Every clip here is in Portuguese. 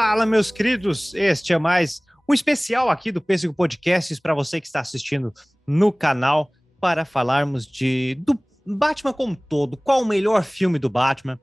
Fala, meus queridos! Este é mais um especial aqui do Pêssego Podcasts para você que está assistindo no canal para falarmos de do Batman como um todo. Qual o melhor filme do Batman?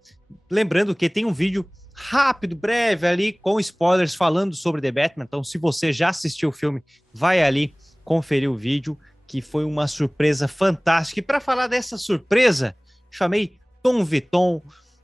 Lembrando que tem um vídeo rápido, breve ali, com spoilers falando sobre The Batman. Então, se você já assistiu o filme, vai ali conferir o vídeo, que foi uma surpresa fantástica. E para falar dessa surpresa, chamei Tom Viton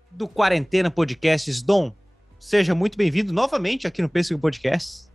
do Quarentena Podcasts. Dom, seja muito bem-vindo novamente aqui no Pêssego Podcast.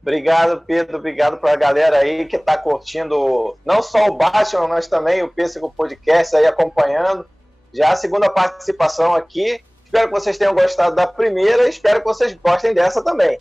Obrigado, Pedro. Obrigado para a galera aí que está curtindo não só o Batman, mas também o Pêssego Podcast aí acompanhando. Já a segunda participação aqui. Espero que vocês tenham gostado da primeira e espero que vocês gostem dessa também.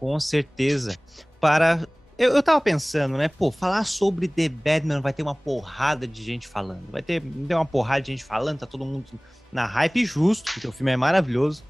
Com certeza. Para eu, eu tava pensando, né? Pô, falar sobre The Batman vai ter uma porrada de gente falando. Vai ter, ter uma porrada de gente falando, tá todo mundo na hype justo, porque o filme é maravilhoso.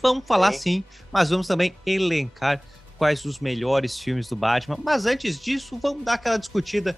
Vamos falar sim, mas vamos também elencar quais os melhores filmes do Batman. Mas antes disso, vamos dar aquela discutida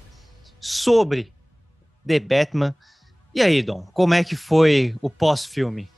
sobre The Batman. E aí, Dom, como é que foi o pós-filme?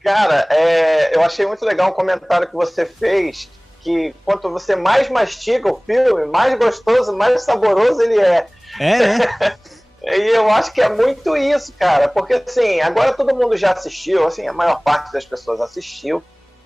Cara, é, eu achei muito legal um comentário que você fez que quanto você mais mastiga o filme, mais gostoso, mais saboroso ele é. É, né? e eu acho que é muito isso, cara, porque assim, agora todo mundo já assistiu, assim, a maior parte das pessoas assistiu,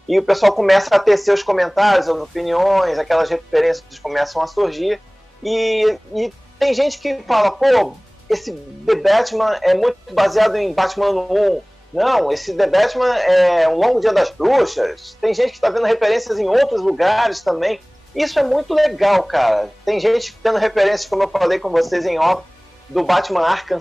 e o pessoal começa a ter seus comentários, opiniões, aquelas referências começam a surgir, e, e tem gente que fala, pô, esse The Batman é muito baseado em Batman 1, não, esse The Batman é um longo dia das bruxas. Tem gente que está vendo referências em outros lugares também. Isso é muito legal, cara. Tem gente tendo referências, como eu falei com vocês em off, do Batman Arkham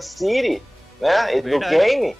City, né? Do game.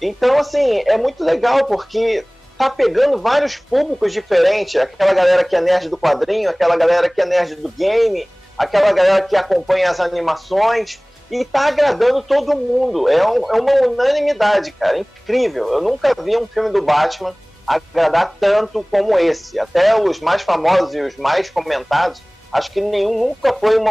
Então, assim, é muito legal porque tá pegando vários públicos diferentes. Aquela galera que é nerd do quadrinho, aquela galera que é nerd do game, aquela galera que acompanha as animações e tá agradando todo mundo. É, um, é, uma unanimidade, cara. Incrível. Eu nunca vi um filme do Batman agradar tanto como esse. Até os mais famosos e os mais comentados, acho que nenhum nunca foi uma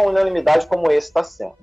unanimidade como esse está sendo.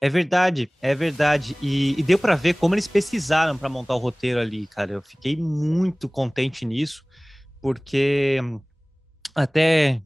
É verdade, é verdade. E, e deu para ver como eles pesquisaram para montar o roteiro ali, cara. Eu fiquei muito contente nisso, porque até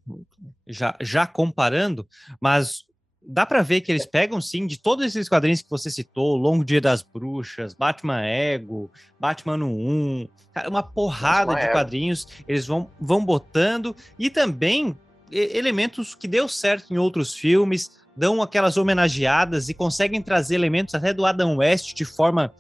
já, já comparando, mas dá para ver que eles pegam sim de todos esses quadrinhos que você citou, Longo Dia das Bruxas, Batman Ego, Batman 1, uma porrada Batman de quadrinhos, eles vão, vão botando e também elementos que deu certo em outros filmes, dão aquelas homenageadas e conseguem trazer elementos até do Adam West de forma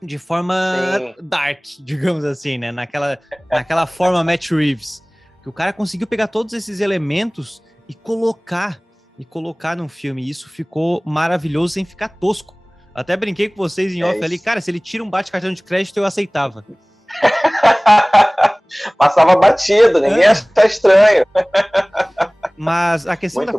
de forma sim. dark, digamos assim, né? Naquela, naquela forma Matt Reeves. Que o cara conseguiu pegar todos esses elementos e colocar e colocar num filme. Isso ficou maravilhoso sem ficar tosco. Até brinquei com vocês em é off isso. ali, cara, se ele tira um bate-cartão de crédito, eu aceitava. Passava batido, ninguém é. acha estranho. Mas a questão Muito da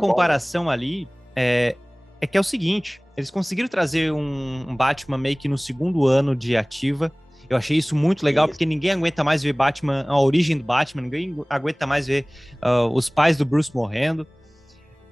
comparação bom. ali é, é que é o seguinte: eles conseguiram trazer um, um, Batman meio que no segundo ano de ativa. Eu achei isso muito legal, isso. porque ninguém aguenta mais ver Batman, a origem do Batman, ninguém aguenta mais ver uh, os pais do Bruce morrendo.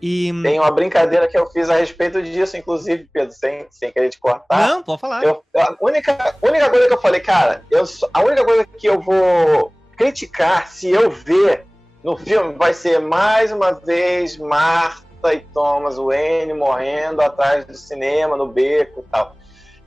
E... Tem uma brincadeira que eu fiz a respeito disso, inclusive, Pedro, sem, sem querer te cortar. Não, pode falar. Eu, a única, única coisa que eu falei, cara, eu, a única coisa que eu vou criticar se eu ver no filme vai ser mais uma vez Marta e Thomas Wayne morrendo atrás do cinema, no beco e tal.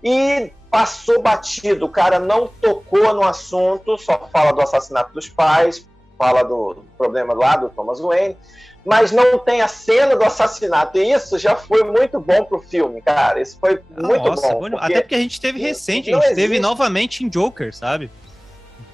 E passou batido, o cara não tocou no assunto, só fala do assassinato dos pais, fala do, do problema lá do Thomas Wayne mas não tem a cena do assassinato. E isso já foi muito bom pro filme, cara. Isso foi muito Nossa, bom. Porque Até porque a gente teve recente, a gente teve novamente em Joker, sabe?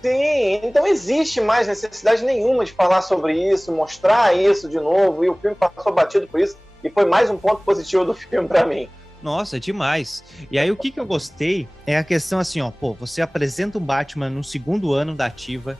Sim, então existe mais necessidade nenhuma de falar sobre isso, mostrar isso de novo, e o filme passou batido por isso, e foi mais um ponto positivo do filme para mim. Nossa, demais. E aí o que, que eu gostei é a questão assim, ó, pô, você apresenta um Batman no segundo ano da ativa,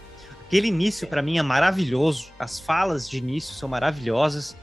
Aquele início para mim é maravilhoso, as falas de início são maravilhosas.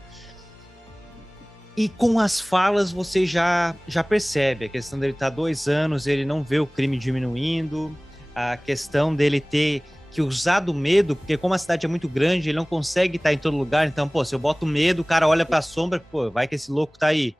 E com as falas você já já percebe a questão dele estar tá dois anos, ele não vê o crime diminuindo, a questão dele ter que usar do medo, porque como a cidade é muito grande, ele não consegue estar em todo lugar. Então, pô, se eu boto medo, o cara olha para a sombra, pô, vai que esse louco tá aí.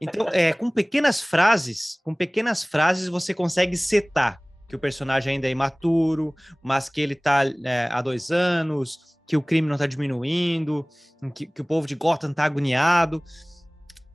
Então, é, com pequenas frases, com pequenas frases você consegue setar que o personagem ainda é imaturo, mas que ele tá é, há dois anos, que o crime não tá diminuindo, que, que o povo de Gotham tá agoniado.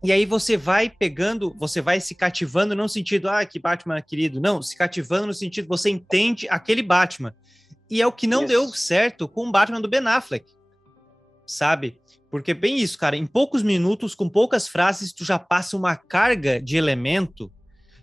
E aí você vai pegando, você vai se cativando, não no sentido, ah, que Batman querido, não, se cativando no sentido, você entende aquele Batman. E é o que não isso. deu certo com o Batman do Ben Affleck, sabe? Porque bem isso, cara, em poucos minutos, com poucas frases, tu já passa uma carga de elemento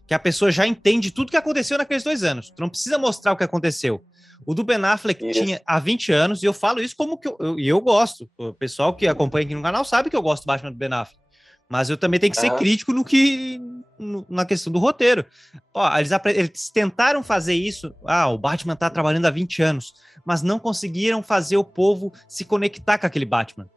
que a pessoa já entende tudo que aconteceu naqueles dois anos. Tu não precisa mostrar o que aconteceu. O do Ben Affleck isso. tinha há 20 anos, e eu falo isso como que eu, eu, eu gosto. O pessoal que acompanha aqui no canal sabe que eu gosto do Batman do Ben Affleck. Mas eu também tenho que ser crítico no que no, na questão do roteiro. Ó, eles, eles, tentaram fazer isso. Ah, o Batman tá trabalhando há 20 anos, mas não conseguiram fazer o povo se conectar com aquele Batman.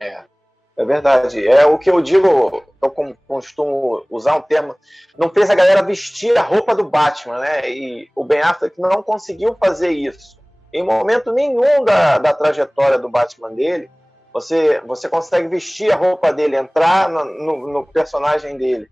É. É verdade. É o que eu digo, eu costumo usar um termo, não fez a galera vestir a roupa do Batman, né? E o Ben Affleck não conseguiu fazer isso. Em momento nenhum da, da trajetória do Batman dele, você, você consegue vestir a roupa dele, entrar no, no, no personagem dele.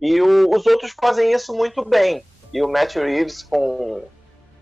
E o, os outros fazem isso muito bem. E o Matt Reeves com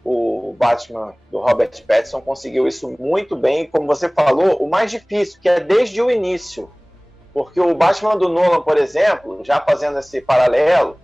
o Batman do Robert Pattinson conseguiu isso muito bem. Como você falou, o mais difícil, que é desde o início. Porque o Batman do Nolan, por exemplo, já fazendo esse paralelo,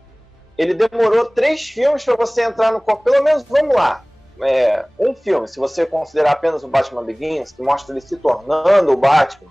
ele demorou três filmes para você entrar no corpo. Pelo menos, vamos lá, é, um filme, se você considerar apenas o Batman Begins, que mostra ele se tornando o Batman,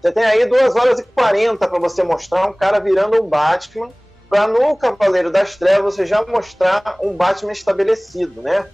você tem aí 2 horas e 40 para você mostrar um cara virando um Batman, para no Cavaleiro das Trevas você já mostrar um Batman estabelecido, né?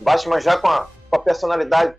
Batman já com a, com a personalidade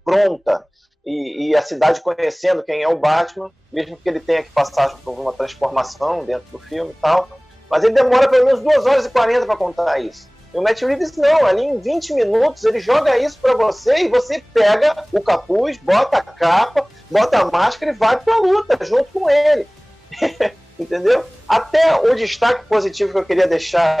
pronta e, e, a cidade conhecendo quem é o Batman, mesmo que ele tenha que passar por uma transformação dentro do filme e tal. Mas ele demora pelo menos 2 horas e 40 para contar isso. E o Matt Reeves não, ali em 20 minutos ele joga isso para você e você pega o capuz, bota a capa, bota a máscara e vai pra luta junto com ele. Entendeu? Até o destaque positivo que eu queria deixar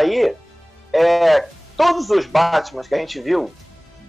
aí é todos os Batman que a gente viu,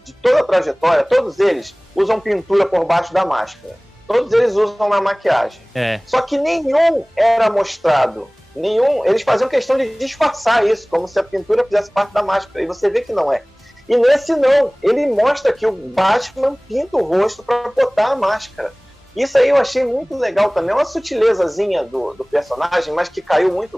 de toda a trajetória, todos eles usam pintura por baixo da máscara. Todos eles usam na maquiagem. É. Só que nenhum era mostrado nenhum. Eles faziam questão de disfarçar isso, como se a pintura fizesse parte da máscara. E você vê que não é. E nesse não, ele mostra que o Batman pinta o rosto para botar a máscara. Isso aí eu achei muito legal também. É uma sutilezazinha do, do personagem, mas que caiu muito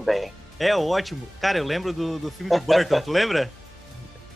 bem. É ótimo. Cara, eu lembro do, do filme do Burton, tu lembra?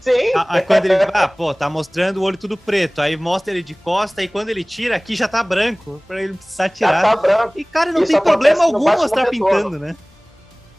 Sim. Aí quando ele, ah, pô, tá mostrando o olho tudo preto, aí mostra ele de costa e quando ele tira, aqui já tá branco, pra ele precisar tirar. Já tá branco. E cara, não Isso tem problema algum mostrar pintando, né?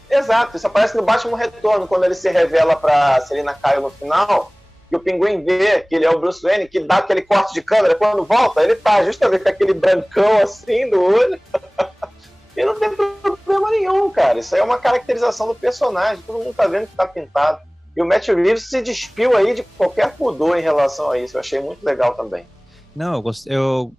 Exato, isso aparece no Batman Retorno, quando ele se revela pra Selina Kyle no final, que o Pinguim vê que ele é o Bruce Wayne, que dá aquele corte de câmera, quando volta, ele tá justamente com aquele brancão assim do olho. e não tem problema nenhum, cara. Isso aí é uma caracterização do personagem, todo mundo tá vendo que tá pintado. E o Matt Reeves se despiu aí de qualquer pudor em relação a isso. Eu achei muito legal também. Não, eu gostei, eu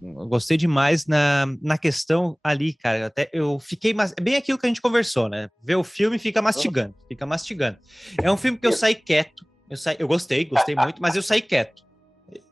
gostei demais na, na questão ali, cara. Até eu fiquei mais. É bem aquilo que a gente conversou, né? Ver o filme fica mastigando, fica mastigando. É um filme que eu saí quieto. Eu, saí, eu gostei, gostei muito, mas eu saí quieto.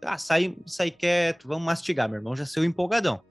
Ah, saí, saí quieto, vamos mastigar. Meu irmão já saiu empolgadão.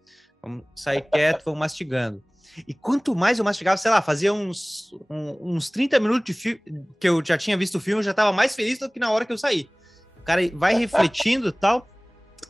Vamos sair quieto, vamos mastigando. E quanto mais eu mastigava, sei lá, fazia uns, um, uns 30 minutos de filme que eu já tinha visto o filme, eu já estava mais feliz do que na hora que eu saí. O cara vai refletindo e tal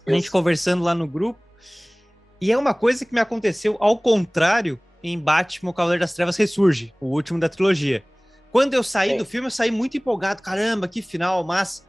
a gente conversando lá no grupo. E é uma coisa que me aconteceu ao contrário em Batman, o Cavaleiro das Trevas Ressurge, o último da trilogia. Quando eu saí Sim. do filme, eu saí muito empolgado. Caramba, que final, mas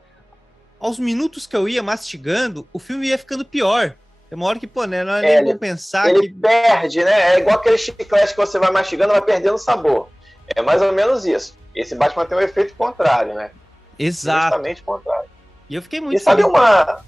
aos minutos que eu ia mastigando, o filme ia ficando pior. Tem uma hora que, pô, né, não é, é nem bom pensar ele que... perde, né? É igual aquele chiclete que você vai mastigando, vai perdendo sabor. É mais ou menos isso. Esse Batman tem um efeito contrário, né? Exato. Justamente contrário. E eu fiquei muito... E sabe uma,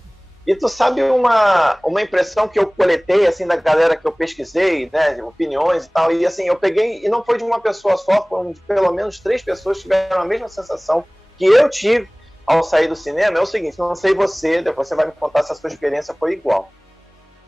e tu sabe uma, uma impressão que eu coletei, assim, da galera que eu pesquisei, né, opiniões e tal, e assim, eu peguei, e não foi de uma pessoa só, foram pelo menos três pessoas que tiveram a mesma sensação que eu tive ao sair do cinema, é o seguinte, não sei você, depois você vai me contar se a sua experiência foi igual.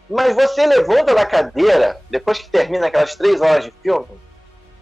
Mas você levanta da cadeira, depois que termina aquelas três horas de filme,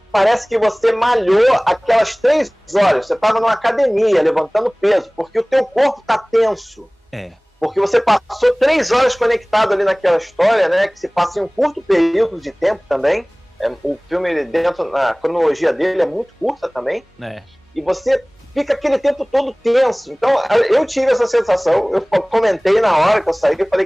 parece que você malhou aquelas três horas, você estava numa academia levantando peso, porque o teu corpo está tenso. É porque você passou três horas conectado ali naquela história, né? Que se passa em um curto período de tempo também. É, o filme dentro na cronologia dele é muito curta também. É. E você fica aquele tempo todo tenso. Então, eu tive essa sensação, eu comentei na hora que eu saí, eu falei,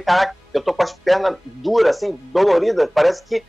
caraca, eu tô com as pernas duras, assim, doloridas, parece que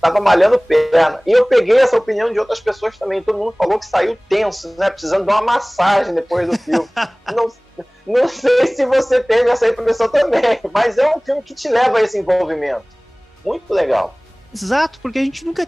tava malhando perna. E eu peguei essa opinião de outras pessoas também, todo mundo falou que saiu tenso, né, precisando de uma massagem depois do filme. não, não sei se você teve essa impressão também, mas é um filme que te leva a esse envolvimento. Muito legal. Exato, porque a gente nunca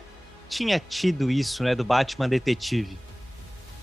tinha tido isso, né, do Batman detetive.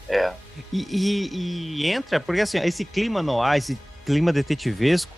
É. E, e, e, entra, porque assim, esse clima no ar, esse clima detetivesco,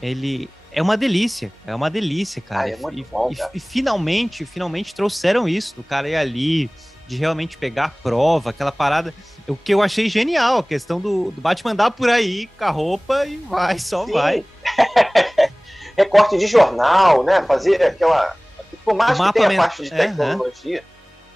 ele é uma delícia, é uma delícia, cara. Ah, é e, bom, cara. E, e, finalmente, finalmente trouxeram isso, do cara ir ali, de realmente pegar a prova, aquela parada. O que eu achei genial, a questão do, do Batman andar por aí com a roupa e vai, só Sim. vai. Recorte de jornal, né? Fazer aquela. Por mais que tenha parte de tecnologia. É,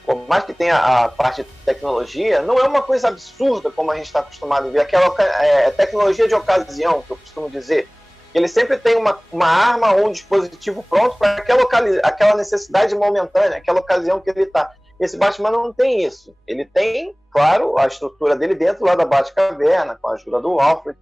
por mais que tenha a parte de tecnologia, não é uma coisa absurda como a gente está acostumado a ver. Aquela é, tecnologia de ocasião, que eu costumo dizer. Ele sempre tem uma, uma arma ou um dispositivo pronto para aquela, aquela necessidade momentânea, aquela ocasião que ele está. Esse Batman não tem isso. Ele tem, claro, a estrutura dele dentro lá da Batcaverna, com a ajuda do Alfred.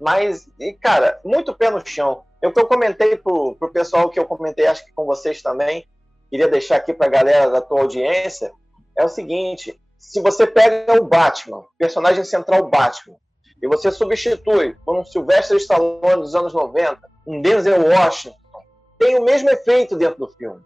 Mas, e, cara, muito pé no chão. Eu que eu comentei pro, pro pessoal que eu comentei, acho que com vocês também, queria deixar aqui para a galera da tua audiência é o seguinte: se você pega o Batman, personagem central Batman, e você substitui por um Sylvester Stallone dos anos 90, um Denzel Washington, tem o mesmo efeito dentro do filme.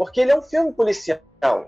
Porque ele é um filme policial,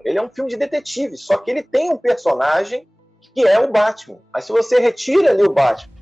ele é um filme de detetive, só que ele tem um personagem que é o Batman. Mas se você retira ali o Batman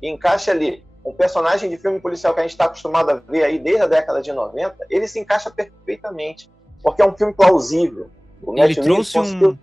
e encaixa ali um personagem de filme policial que a gente está acostumado a ver aí desde a década de 90, ele se encaixa perfeitamente porque é um filme plausível. O ele trouxe um.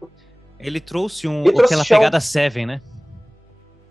Ele trouxe um. Ele trouxe aquela chão. pegada Seven, né?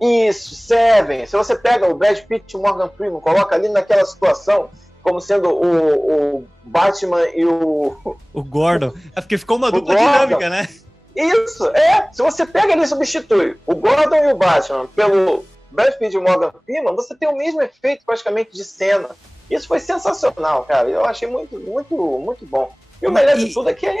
Isso, Seven. Se você pega o Brad Pitt e o Morgan Freeman, coloca ali naquela situação como sendo o, o Batman e o. O Gordon. É porque ficou uma dupla dinâmica, né? Isso, é. Se você pega ali e substitui o Gordon e o Batman pelo Brad Pitt e o Morgan Freeman, você tem o mesmo efeito praticamente de cena. Isso foi sensacional, cara. Eu achei muito, muito, muito bom. E o melhor de tudo é que ele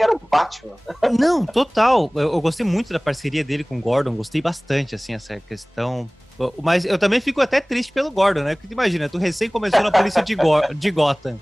era o Batman. Não, total. Eu, eu, gostei muito da parceria dele com o Gordon, gostei bastante, assim, essa questão. Mas eu também fico até triste pelo Gordon, né? Porque imagina, tu recém começou na polícia de, Go de Gotham.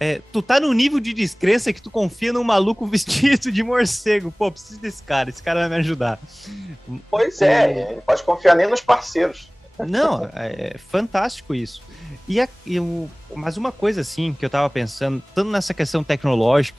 É, tu tá no nível de descrença que tu confia num maluco vestido de morcego. Pô, preciso desse cara, esse cara vai me ajudar. Pois é, o... pode confiar nem nos parceiros. Não, é, é fantástico isso. E, a, e o, mas uma coisa assim que eu tava pensando, tanto nessa questão tecnológica,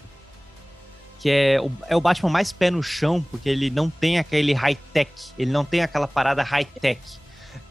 que é o, é o Batman mais pé no chão, porque ele não tem aquele high-tech, ele não tem aquela parada high-tech.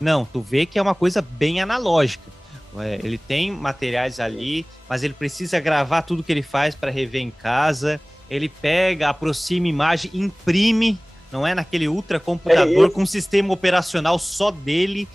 Não, tu vê que é uma coisa bem analógica. É, ele tem materiais ali, mas ele precisa gravar tudo que ele faz para rever em casa. Ele pega, aproxima imagem, imprime, não é naquele ultra computador é com um sistema operacional só dele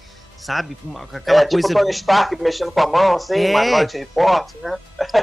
sabe? Aquela é, tipo coisa... Tony Stark mexendo com a mão, assim, é... Minority Report, né?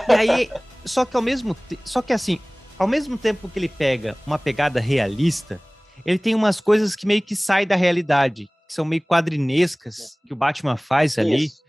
E aí, só que ao mesmo tempo, só que assim, ao mesmo tempo que ele pega uma pegada realista, ele tem umas coisas que meio que saem da realidade, que são meio quadrinescas, que o Batman faz ali. Isso.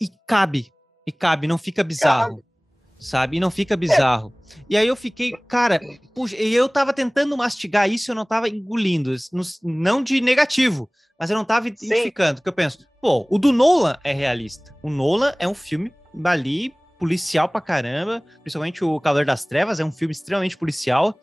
E cabe, e cabe, não fica bizarro. Cabe. Sabe? E não fica bizarro. É. E aí eu fiquei, cara, puxa, e eu tava tentando mastigar isso, eu não tava engolindo, não de negativo, mas eu não tava identificando, que eu penso, pô, o do Nolan é realista. O Nolan é um filme ali policial pra caramba, principalmente o Calor das Trevas, é um filme extremamente policial,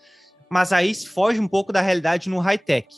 mas aí foge um pouco da realidade no high-tech.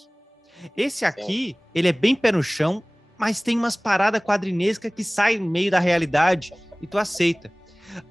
Esse aqui, ele é bem pé no chão, mas tem umas paradas quadrinescas que saem meio da realidade e tu aceita.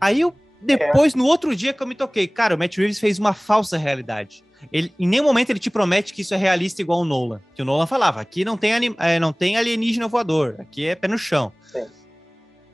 Aí eu, depois, é. no outro dia que eu me toquei, cara, o Matt Reeves fez uma falsa realidade. Ele, em nenhum momento ele te promete que isso é realista igual o Nolan. Que o Nolan falava, aqui não tem, anim, é, não tem alienígena voador, aqui é pé no chão. Sim.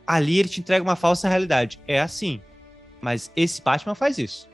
Ali ele te entrega uma falsa realidade. É assim. Mas esse Batman faz isso.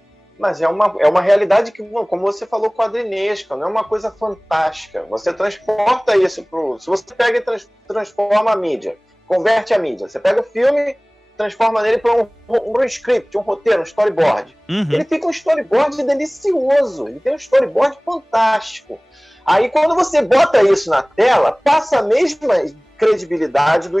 Mas é uma, é uma realidade que, como você falou, quadrinesca, não é uma coisa fantástica. Você transporta isso pro. Se você pega e trans, transforma a mídia, converte a mídia. Você pega o filme, transforma nele para um, um, script, um roteiro, um storyboard. Uhum. Ele fica um storyboard delicioso, ele tem um storyboard fantástico. Aí quando você bota isso na tela, passa a mesma credibilidade do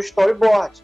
storyboard.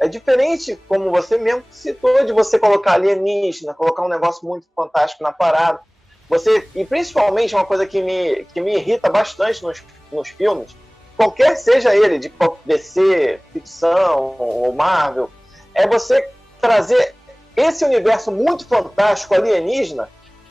É diferente, como você mesmo citou, de você colocar alienígena, colocar um negócio muito fantástico na parada. você e principalmente uma coisa que me, que me irrita bastante nos, nos filmes, qualquer seja ele, de DC, ficção ou Marvel, é você trazer esse universo muito fantástico alienígena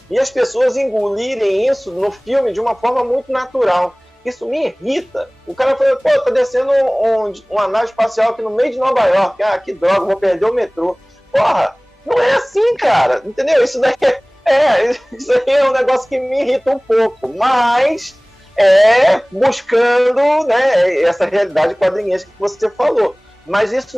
e as pessoas engolirem isso no filme de uma forma muito natural. Isso me irrita. O cara falou, pô, tá descendo um, um, espacial aqui no meio de Nova York. Ah, que droga, vou perder o metrô. Porra, não é assim, cara. Entendeu? Isso daí é, é, isso aí é um negócio que me irrita um pouco. Mas é buscando né, essa realidade quadrinhesca que você falou. Mas isso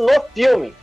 no filme,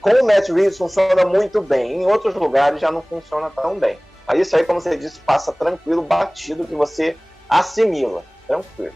com o Matt Reeves, funciona muito bem. Em outros lugares já não funciona tão bem. Mas isso aí, como você disse, passa tranquilo, batido, que você assimila. Tranquilo.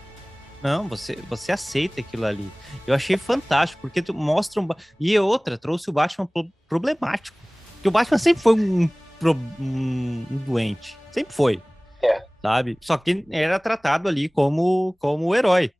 Não, você, você aceita aquilo ali. Eu achei fantástico, porque tu mostra um. E outra, trouxe o Batman problemático. Porque o Batman sempre foi um, um, um doente. Sempre foi. É. Sabe? Só que era tratado ali como, como herói.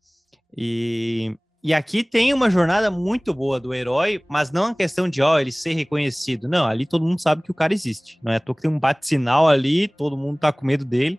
E, e aqui tem uma jornada muito boa do herói, mas não a questão de, ó, ele ser reconhecido. Não, ali todo mundo sabe que o cara existe. Não é à toa que tem um bate-sinal ali, todo mundo tá com medo dele.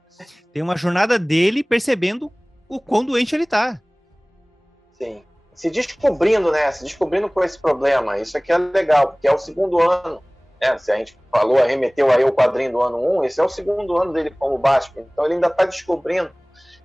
Tem uma jornada dele percebendo o quão doente ele tá. Sim. Se descobrindo, né? Se descobrindo com esse problema. Isso aqui é legal, porque é o segundo ano. Né? Se a gente falou, remeteu aí o quadrinho do ano 1, esse é o segundo ano dele como Batman. Então ele ainda tá descobrindo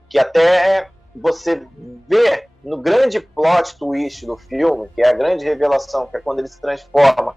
que até você vê no grande plot twist do filme, que é a grande revelação, que é quando ele se transforma,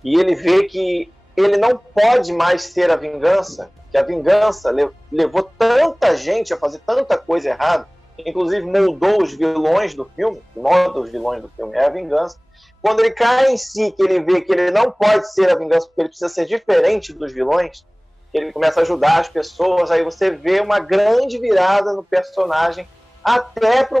e ele vê que ele não pode mais ser a vingança, que a vingança levou tanta gente a fazer tanta coisa errada, inclusive moldou os vilões do filme, molda os vilões do filme, é a vingança. Quando ele cai em si, que ele vê que ele não pode ser a vingança, porque ele precisa ser diferente dos vilões, ele começa a ajudar as pessoas, aí você vê uma grande virada no personagem até para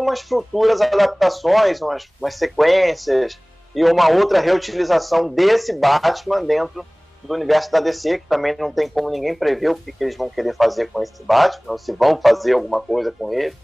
umas futuras adaptações, umas, umas sequências e uma outra reutilização desse Batman dentro do universo da DC, que também não tem como ninguém prever o que, que eles vão querer fazer com esse Batman, ou se vão fazer alguma coisa com ele.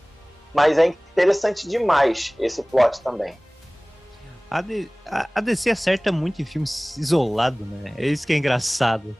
Mas é interessante demais esse plot também. A, D, a, a DC acerta muito em filmes isolados, né? É isso que é engraçado.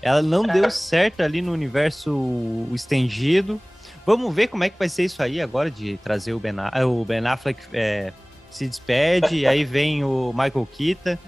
Ela não deu certo ali no universo estendido, Vamos ver como é que vai ser isso aí agora de trazer o Ben, o ben Affleck é, se despede, e aí vem o Michael Keaton.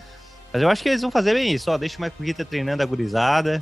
Mas eu acho que eles vão fazer bem isso, ó, deixa o Michael Keaton treinando a gurizada,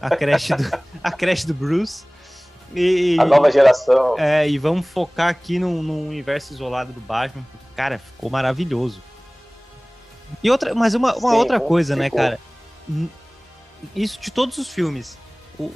a creche do, a creche do Bruce. E, a nova geração. É, e vamos focar aqui no, no universo isolado do Batman. Cara, ficou maravilhoso. E outra, mas uma, uma Sim, outra coisa, né, ficou. né, cara? Isso de todos os filmes.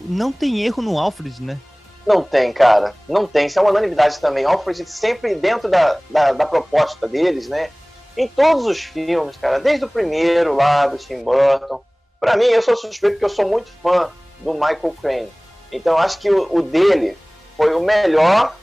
Não tem erro no Alfred, né? Não tem, cara. Não tem. Isso é uma unanimidade também. Alfred sempre dentro da, da, da, proposta deles, né? Em todos os filmes, cara. Desde o primeiro lá, do Tim Burton. Pra mim, eu sou suspeito porque eu sou muito fã do Michael Crane. Então, acho que o, o dele foi o melhor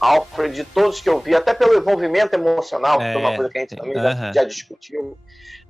Alfred de todos que eu vi. Até pelo envolvimento emocional, é, que foi uma coisa que a gente também uh -huh. já, já discutiu.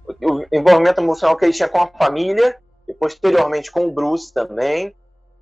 O, o envolvimento emocional que ele tinha com a família e posteriormente com o Bruce também.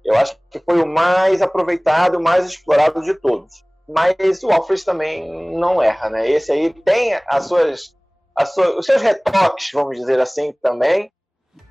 Eu acho que foi o mais aproveitado, o mais explorado de todos. Mas o Alfred também não erra, né? Esse aí tem as suas, as suas, os seus retoques, vamos dizer assim, também,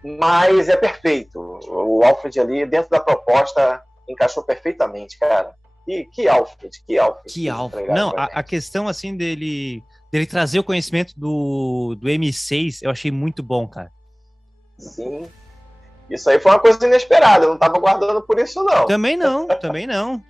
mas é perfeito. O Alfred ali, dentro da proposta, encaixou perfeitamente, cara. E que Alfred, que Alfred. Que Alfred. Não, a, a, questão, assim, dele, dele trazer o conhecimento do, do M6, eu achei muito bom, cara. Sim, isso aí foi uma coisa inesperada, eu não estava guardando por isso, não. Também não, também não.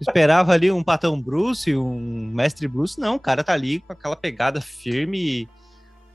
esperava ali um Patão Bruce, um Mestre Bruce, não, o cara tá ali com aquela pegada firme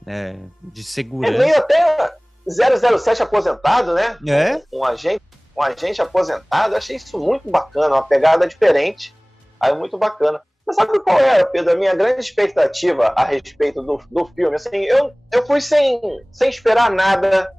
é, de segurança. Ele veio até 007 aposentado, né? É. Um, um, agente, um agente aposentado, eu achei isso muito bacana, uma pegada diferente, aí muito bacana. Mas sabe qual era, Pedro, a minha grande expectativa a respeito do, do filme? Assim, eu, eu fui sem, sem esperar nada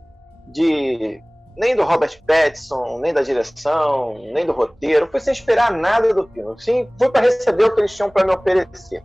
de nem do Robert Pattinson, nem da direção, nem do roteiro. Fui sem esperar nada do filme. Sim, fui para receber o que eles tinham para me oferecer.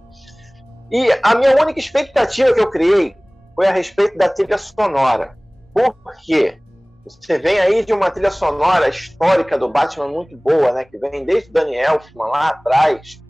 E a minha única expectativa que eu criei foi a respeito da trilha sonora. Por quê? Você vem aí de uma trilha sonora histórica do Batman muito boa, né? Que vem desde Daniel Elfman lá atrás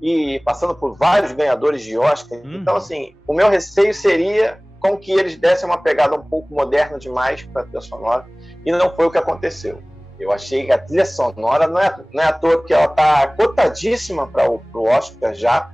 e passando por vários ganhadores de Oscar. Uhum. Então, assim, o meu receio seria com que eles dessem uma pegada um pouco moderna demais para a trilha sonora, e não foi o que aconteceu. Eu achei que a trilha sonora não é, não é à toa que ela tá cotadíssima para o Oscar já.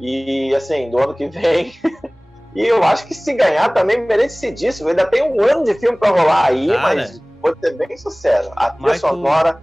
E assim, do ano que vem. e eu acho que se ganhar também merecidíssimo. Ainda tem um ano de filme para rolar aí, ah, mas né? pode ser bem sucesso. A trilha sonora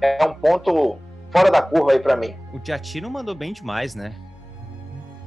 é um ponto fora da curva aí para mim. O Giatino mandou bem demais, né?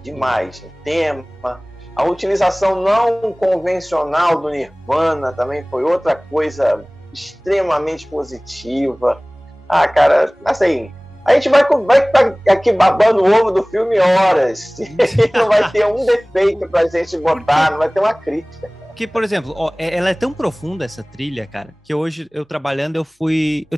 Demais. O tema, a utilização não convencional do Nirvana também foi outra coisa extremamente positiva. Ah, cara, assim, a gente vai, vai ficar aqui babando o ovo do filme horas. não vai ter um defeito pra gente botar, não vai ter uma crítica. Porque, por exemplo, ó, é, ela é tão profunda essa trilha, cara, que hoje eu trabalhando, eu fui. Eu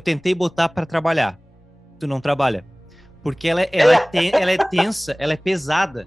tentei botar para trabalhar. Tu não trabalha. Porque ela, é, ela, é, ela é tensa, ela é pesada.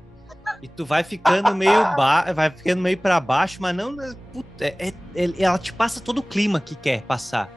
E tu vai ficando meio ba... vai ficando meio para baixo, mas não. Puta, é, é, ela te passa todo o clima que quer passar.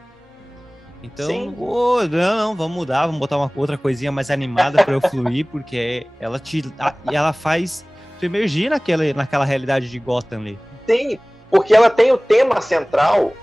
Então, oh, não, não, vamos mudar, vamos botar uma outra coisinha mais animada para eu fluir, porque ela te ela faz tu emergir naquela, naquela realidade de Gotham ali. Tem, porque ela tem o tema central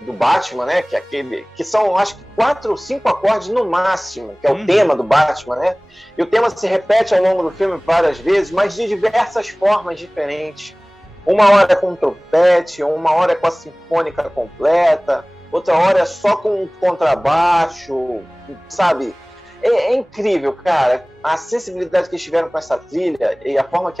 do Batman, né? Que é aquele. Que são, acho que, quatro ou cinco acordes no máximo, que é o uhum. tema do Batman, né? E o tema se repete ao longo do filme várias vezes, mas de diversas formas diferentes. Uma hora é com um trompete, uma hora é com a sinfônica completa, outra hora é só com um contrabaixo, sabe? É, é incrível, cara. A sensibilidade que eles tiveram com essa trilha e a forma que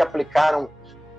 aplicaram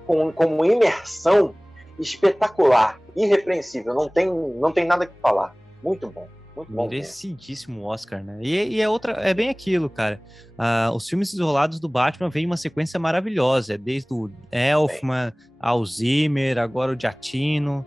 com, como imersão espetacular, irrepreensível, não tem, não tem nada que falar. Muito bom. Muito bom Merecidíssimo Oscar, né? E, e, é outra, é bem aquilo, cara. Uh, os filmes isolados do Batman vêm uma sequência maravilhosa, é desde o Elfman, ao Zimmer, agora o Giatino.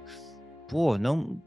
Pô, não.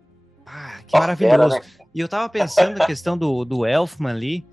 Ah, que maravilhoso. Era, né? E eu tava pensando na questão do, do Elfman ali,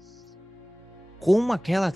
como aquela.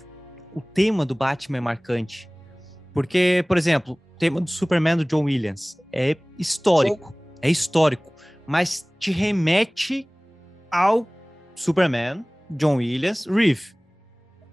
O tema do Batman é marcante. Porque, por exemplo, tema do Superman do John Williams é histórico, Sim. É histórico, mas te remete ao Superman, John Williams, Reeve.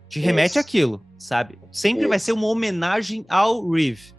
Te remete àquilo, sabe? Sempre Isso. vai ser uma homenagem ao Reeve.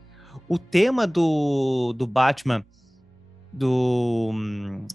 O tema do, do Batman, do,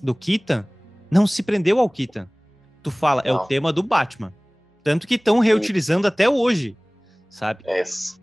do Keaton, não se prendeu ao Keaton. Tu fala, não. é o tema do Batman. Tanto que estão reutilizando até hoje, sabe? Isso.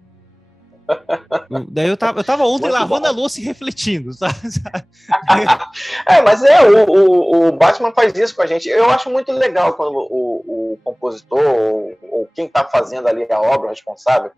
Daí eu tava, eu tava ontem Muito lavando bom. a louça e refletindo, sabe? é, mas é, o, o, o, Batman faz isso com a gente. Eu acho muito legal quando o, o compositor ou, ou quem tá fazendo ali a obra, responsável,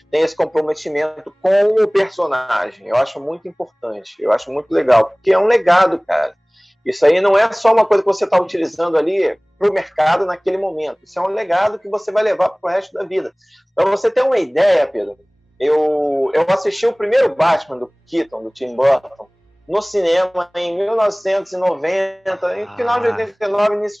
tem esse comprometimento com o personagem. Eu acho muito importante. Eu acho muito legal, porque é um legado, cara. Isso aí não é só uma coisa que você está utilizando ali para o mercado naquele momento. Isso é um legado que você vai levar para o resto da vida. Para você ter uma ideia, Pedro, eu, eu assisti o primeiro Batman do Keaton, do Tim Burton, no cinema em 1990, em final de 89, início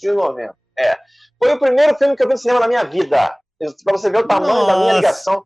de 90. É. Foi o primeiro filme que eu vi no cinema na minha vida. Para você ver o tamanho Nossa. da minha ligação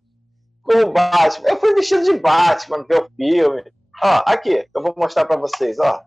com o Batman. Eu fui vestido de Batman ver o filme. Ó, aqui, eu vou mostrar para vocês, ó.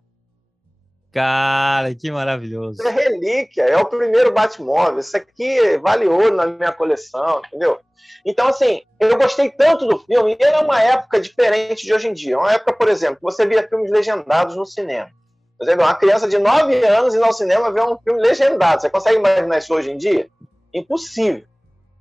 Cara, que maravilhoso. Isso é relíquia, é o primeiro Batmóvel. Isso aqui vale ouro na minha coleção, entendeu? Então, assim, eu gostei tanto do filme, e era uma época diferente de hoje em dia. Uma época, por exemplo, você via filmes legendados no cinema. Por exemplo, uma criança de 9 anos ir ao cinema ver um filme legendado. Você consegue imaginar isso hoje em dia? Impossível.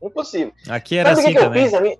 Impossível. Aqui era sabe assim o que, que eu fiz? A minha...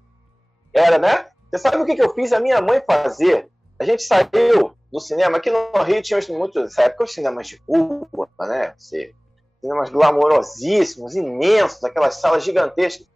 Era, né? Você sabe o que eu fiz a minha mãe fazer? A gente saiu do cinema. Aqui no Rio tinha muito, nessa época, os cinemas de rua, né? Cinemas glamorosíssimos, imensos, aquelas salas gigantescas.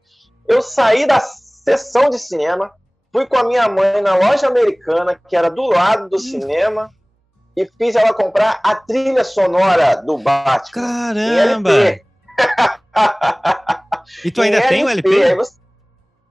Eu saí da sessão de cinema, fui com a minha mãe na loja americana, que era do lado do hum. cinema, e fiz ela comprar a trilha sonora do Batman. Caramba! e tu ainda tem o LP? Você...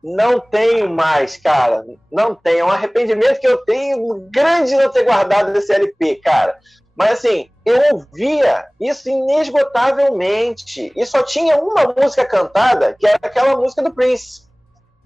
Não tenho mais, cara. Não tenho. É um arrependimento que eu tenho grande não ter guardado esse LP, cara. Mas assim, eu ouvia isso inesgotavelmente. E só tinha uma música cantada, que era aquela música do Prince.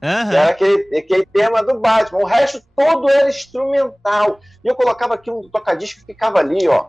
Uhum. Que era aquele, aquele tema do Batman. O resto todo era instrumental. E eu colocava aqui um tocadisco e ficava ali, ó,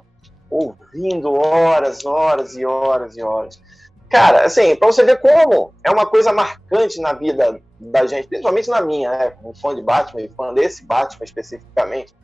ouvindo horas, horas e horas e horas. Cara, assim, pra você ver como é uma coisa marcante na vida da gente, principalmente na minha, né? Um fã de Batman e fã desse Batman especificamente.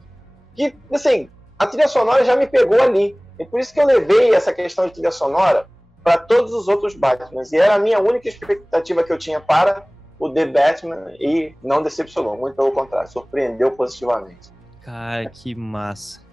Que, assim, a trilha sonora já me pegou ali. E por isso que eu levei essa questão de trilha sonora para todos os outros Batman. E era a minha única expectativa que eu tinha para o The Batman e não decepcionou, muito pelo contrário, surpreendeu positivamente. Cara, que massa.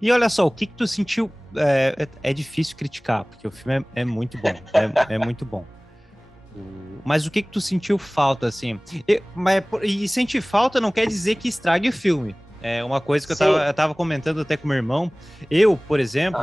E olha só, o que, que tu sentiu? É, é, é difícil criticar, porque o filme é, é muito bom. É, é, muito bom. Mas o que, que tu sentiu falta, assim? E, mas, e sentir falta não quer dizer que estrague o filme. É uma coisa que eu tava, eu tava, comentando até com meu irmão. Eu, por exemplo,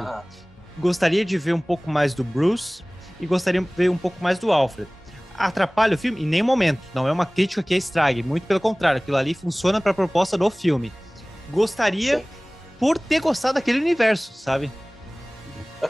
gostaria de ver um pouco mais do Bruce e gostaria de ver um pouco mais do Alfred. Atrapalha o filme? Em nenhum momento. Não é uma crítica que estrague. Muito pelo contrário, aquilo ali funciona para a proposta do filme. Gostaria Sim. Por ter gostado daquele universo, sabe?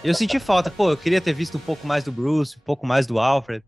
Eu senti falta. Pô, eu queria ter visto um pouco mais do Bruce, um pouco mais do Alfred.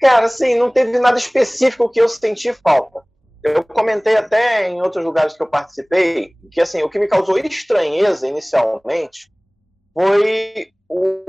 Cara, assim, não teve nada específico que eu senti falta. Eu comentei até em outros lugares que eu participei que assim o que me causou estranheza inicialmente foi o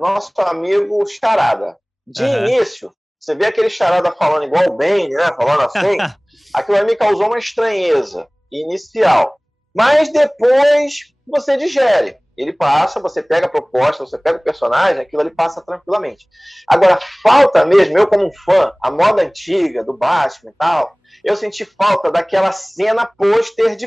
nosso amigo Charada. De uhum. início, você vê aquele Charada falando igual o Bane, né? Falando assim, aquilo me causou uma estranheza inicial. Mas depois você digere. Ele passa, você pega a proposta, você pega o personagem, aquilo ali passa tranquilamente. Agora, falta mesmo, eu como um fã, a moda antiga do Batman e tal, eu senti falta daquela cena pôster de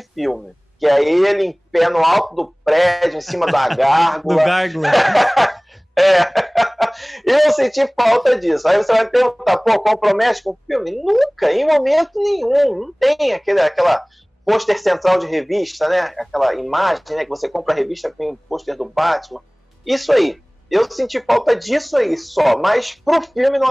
filme. Que é ele em pé no alto do prédio, em cima da gárgula. do gárgula. é. Eu senti falta disso. Aí você vai perguntar, pô, compromete com o filme? Nunca, em momento nenhum. Não tem aquele, aquela pôster central de revista, né? Aquela imagem, né? Que você compra a revista com o pôster do Batman. Isso aí. Eu senti falta disso aí só, mas pro filme não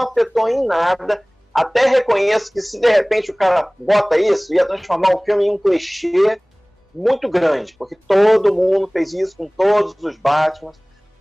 afetou em nada. Até reconheço que se de repente o cara bota isso, ia transformar o filme em um clichê muito grande, porque todo mundo fez isso com todos os Batman.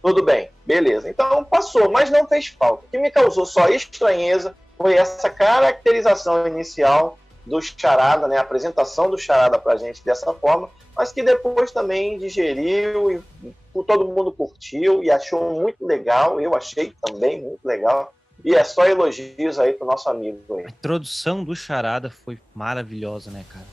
Tudo bem, beleza. Então passou, mas não fez falta. O que me causou só estranheza foi essa caracterização inicial do Charada, né, a apresentação do Charada para gente dessa forma, mas que depois também digeriu e todo mundo curtiu e achou muito legal. Eu achei também muito legal. E é só elogios aí pro nosso amigo. Aí. A introdução do Charada foi maravilhosa, né, cara?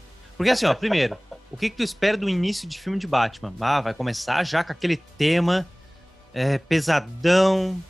Porque assim, ó, primeiro, o que, que tu espera do início de filme de Batman? Ah, vai começar já com aquele tema é, pesadão.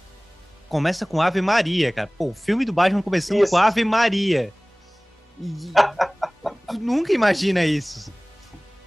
Começa com Ave Maria, cara. Pô, o filme do Batman começando Isso. com Ave Maria. E... tu nunca imagina isso.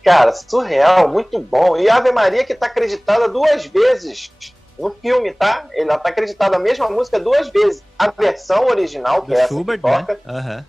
Cara, surreal, muito bom. E Ave Maria que tá acreditada duas vezes no filme, tá? Ela tá acreditada a mesma música duas vezes. A versão original, que Do é Schubert, essa que toca. Né? Uhum.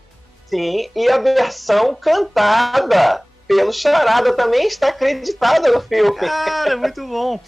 Sim, e a versão cantada pelo Charada também está acreditada no filme. Cara, muito bom.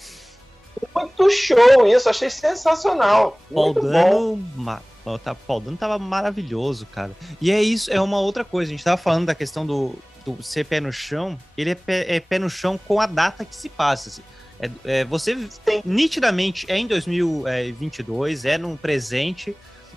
Muito show isso, achei sensacional. Paul Dano, bom. Tá, Paul Dano tava maravilhoso, cara. E é isso, é uma outra coisa. A gente tava falando da questão do, do ser pé no chão. Ele é pé, é pé no chão com a data que se passa. Assim. É, é, você Sim. nitidamente é em 2022, é num presente,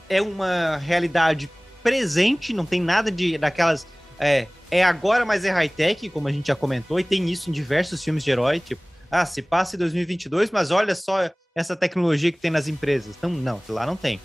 é uma realidade presente, não tem nada de daquelas. É, é agora, mas é high-tech, como a gente já comentou, e tem isso em diversos filmes de herói, tipo, ah, se passa em 2022, mas olha só essa tecnologia que tem nas empresas. Então, não, lá não tem,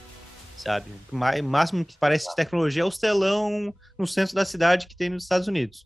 sabe? O máximo que parece tecnologia é o telão no centro da cidade que tem nos Estados Unidos.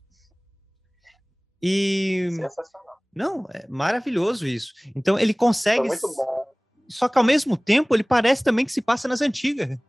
E... Sensacional. Não, é maravilhoso isso. Então, ele consegue... Foi muito bom. Só que, ao mesmo tempo, ele parece também que se passa nas antigas.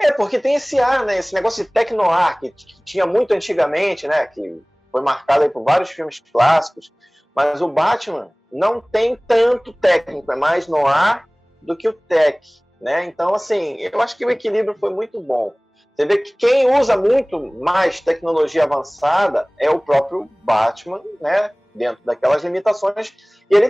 É, porque tem esse ar, né? Esse negócio de tecnoar que, que tinha muito antigamente, né? Que foi marcado aí por vários filmes clássicos. Mas o Batman não tem tanto técnico, é mais noir do que o tech, né? Então, assim, eu acho que o equilíbrio foi muito bom. Você vê que quem usa muito mais tecnologia avançada é o próprio Batman, né? Dentro daquelas limitações que ele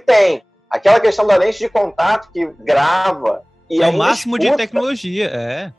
tem. Aquela questão da lente de contato que grava. E é o máximo escuta, de tecnologia, é.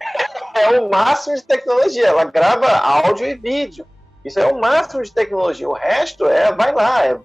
é o máximo de tecnologia. Ela grava áudio e vídeo. Isso é o máximo de tecnologia. O resto é, vai lá, é,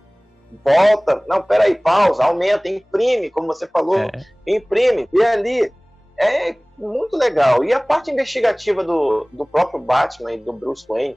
volta. Não, peraí, pausa, aumenta, imprime, como você falou. É. Imprime, vê ali. É muito legal. E a parte investigativa do, do próprio Batman e do Bruce Wayne,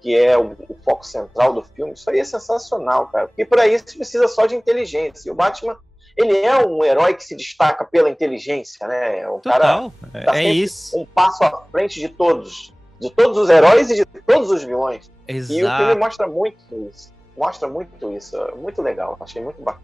que é o, o foco central do filme, isso aí é sensacional, cara. Porque para isso precisa só de inteligência. E o Batman ele é um herói que se destaca pela inteligência, né? O Total. cara tá é isso. um passo à frente de todos, de todos os heróis e de todos os vilões. Exato. E o filme mostra muito isso. Mostra muito isso, muito legal, achei muito bacana.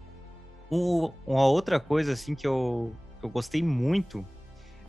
uma outra coisa assim que eu, que eu gostei muito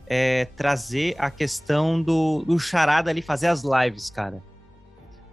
é trazer a questão do, do charada ali, fazer as lives, cara.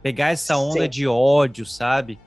Pegar essa onda Sim. de ódio, sabe?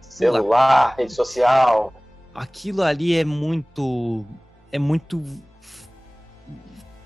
Celular, rede social. Aquilo ali é muito. É muito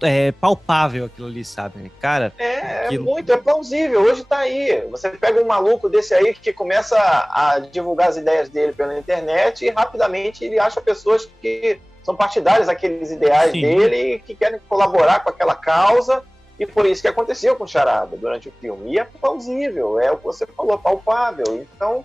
é, palpável aquilo ali, sabe? Cara. É, é aquilo... é muito, é plausível. Hoje tá aí. Você pega um maluco desse aí que começa a divulgar as ideias dele pela internet e rapidamente ele acha pessoas que são partidários daqueles ideais Sim. dele e que querem colaborar com aquela causa. E foi isso que aconteceu com o Charada durante o filme. E é plausível, é o que você falou, palpável. Então,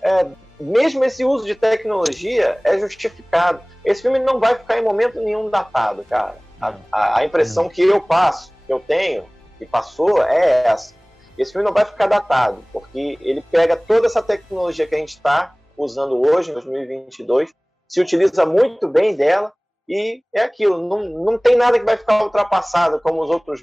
é, mesmo esse uso de tecnologia é justificado. Esse filme não vai ficar em momento nenhum datado, cara. A, a, a impressão que eu passo, que eu tenho, que passou, é essa. Esse filme não vai ficar datado, porque ele pega toda essa tecnologia que a gente está usando hoje, em 2022, se utiliza muito bem dela, e é aquilo, não, não tem nada que vai ficar ultrapassado, como os outros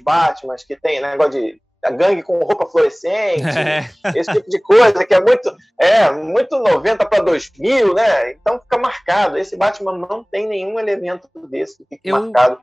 Batmans, que tem né, negócio de gangue com roupa fluorescente, é. esse tipo de coisa, que é muito, é, muito 90 para 2000, né? Então fica marcado. Esse Batman não tem nenhum elemento desse que fique eu, marcado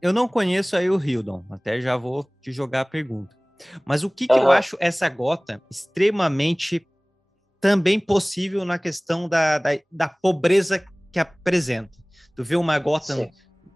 eu não conheço aí o Hildon, até já vou te jogar a pergunta. Mas o que, que eu acho essa gota extremamente também possível na questão da, da, da pobreza que apresenta. Tu vê uma gota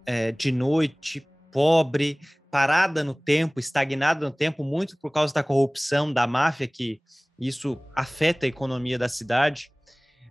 é, de noite, pobre, parada no tempo, estagnada no tempo, muito por causa da corrupção, da máfia, que isso afeta a economia da cidade.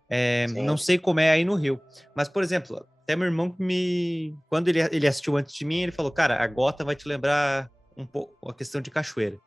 É, não sei como é aí no Rio. Mas, por exemplo, até meu irmão me. Quando ele, ele assistiu antes de mim, ele falou: Cara, a gota vai te lembrar um pouco a questão de cachoeira.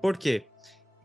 Por quê?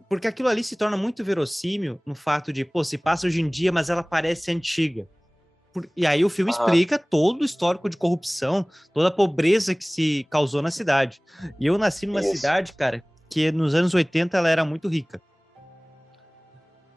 Porque aquilo ali se torna muito verossímil no fato de, pô, se passa hoje em dia, mas ela parece antiga. Por... E aí o filme explica todo o histórico de corrupção, toda a pobreza que se causou na cidade. E eu nasci numa Isso. cidade, cara, que nos anos 80 ela era muito rica.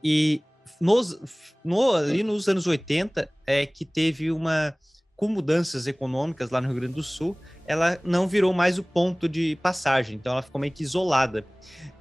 E nos, no, ali nos anos 80 é que teve uma com mudanças econômicas lá no Rio Grande do Sul, ela não virou mais o ponto de passagem, então ela ficou meio que isolada.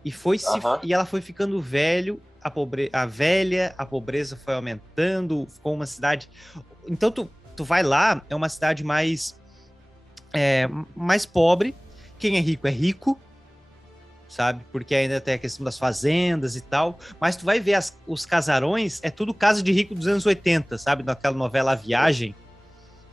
E foi se, e ela foi ficando velho, a, pobre, a velha, a pobreza foi aumentando, ficou uma cidade. Então tu, tu vai lá, é uma cidade mais é, mais pobre. Quem é rico é rico, sabe? Porque ainda tem a questão das fazendas e tal. Mas tu vai ver as, os casarões, é tudo casa de rico dos anos 80, sabe? Naquela novela A Viagem.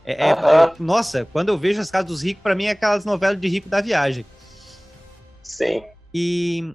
É, é, é, nossa, quando eu vejo as casas dos ricos, para mim é aquelas novelas de rico da viagem. Sim. E,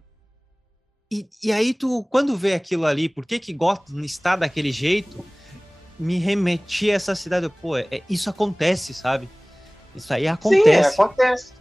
e, e, aí tu, quando vê aquilo ali, por que que Gotham está daquele jeito, me remetia a essa cidade. Pô, é, isso acontece, sabe? Isso aí acontece. Sim, acontece.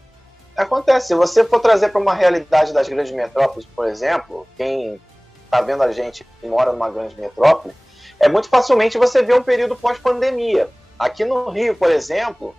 Acontece. Se você for trazer para uma realidade das grandes metrópoles, por exemplo, quem está vendo a gente que mora numa grande metrópole, é muito facilmente você vê um período pós-pandemia. Aqui no Rio, por exemplo,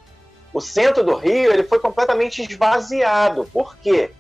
o centro do Rio ele foi completamente esvaziado. Por quê?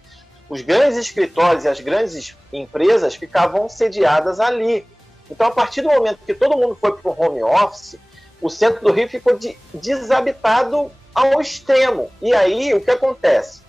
Os grandes escritórios e as grandes empresas ficavam sediadas ali. Então, a partir do momento que todo mundo foi para o home office, o centro do Rio ficou de, desabitado ao extremo. E aí, o que acontece?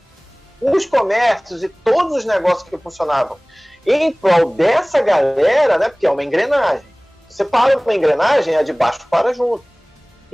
Os comércios e todos os negócios que funcionavam em prol dessa galera, né, porque é uma engrenagem. Você para uma engrenagem, é de baixo para junto.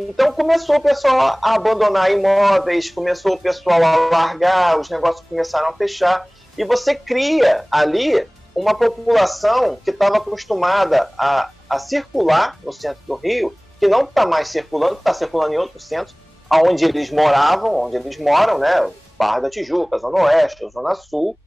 Então começou o pessoal a abandonar imóveis, começou o pessoal a largar, os negócios começaram a fechar. E você cria ali uma população que estava acostumada a, a circular no centro do Rio, que não está mais circulando, está circulando em outros centros, onde eles moravam, onde eles moram, né? Barra da Tijuca, Zona Oeste, Zona Sul.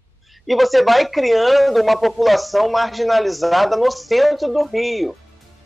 E você vai criando uma população marginalizada no centro do Rio.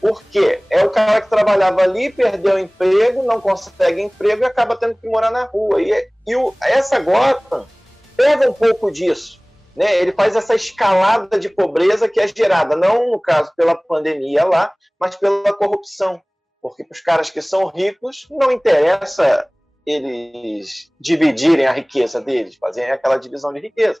Porque é o cara que trabalhava ali, perdeu o emprego, não consegue emprego e acaba tendo que morar na rua. E, e o, essa Gotham pega um pouco disso. Né? Ele faz essa escalada de pobreza que é gerada, não no caso pela pandemia lá, mas pela corrupção. Porque para os caras que são ricos, não interessa eles dividirem a riqueza deles, fazerem aquela divisão de riqueza.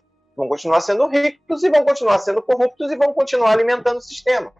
Vão continuar sendo ricos e vão continuar sendo corruptos e vão continuar alimentando o sistema.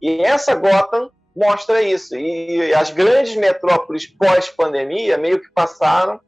E essa Gotham mostra isso. E as grandes metrópoles pós-pandemia meio que passaram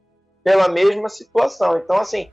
pela mesma situação. Então, assim,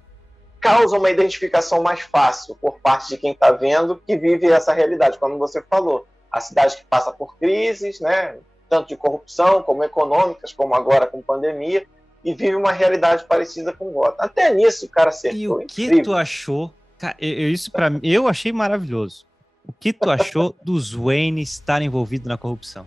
causa uma identificação mais fácil por parte de quem está vendo que vive essa realidade, como você falou. A cidade que passa por crises, né, tanto de corrupção como econômicas, como agora com pandemia, e vive uma realidade parecida com Gotham. Até nisso o cara acertou. E o que Incrível. tu achou? Isso para mim, eu achei maravilhoso. O que tu achou dos Wayne estarem envolvidos na corrupção?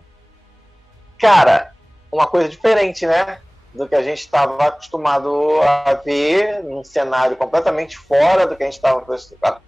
Cara, uma coisa diferente, né? Do que a gente estava acostumado a ver, num cenário completamente fora do que a gente estava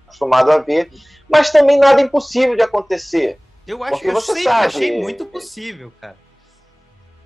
acostumado a ver, mas também nada impossível de acontecer. Eu acho que você sempre sabe, achei muito possível, cara.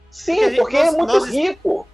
Sim, porque, gente, porque é nós, é muito nós... rico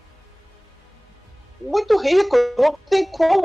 muito rico. Não tem como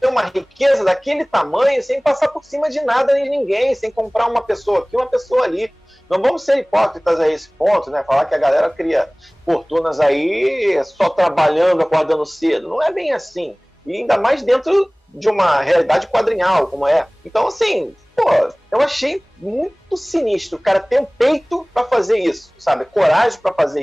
ter uma riqueza daquele tamanho sem passar por cima de nada nem ninguém, sem comprar uma pessoa aqui, uma pessoa ali. Não vamos ser hipócritas a esse ponto, né? Falar que a galera cria fortunas aí só trabalhando, acordando cedo. Não é bem assim. E ainda mais dentro de uma realidade quadrinhal, como é. Então, assim, pô, eu achei muito sinistro. O cara ter um peito para fazer isso, sabe? Coragem para fazer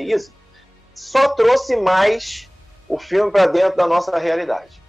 isso. Só trouxe mais o filme para dentro da nossa realidade.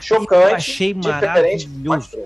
Chocante, eu achei maravilhoso.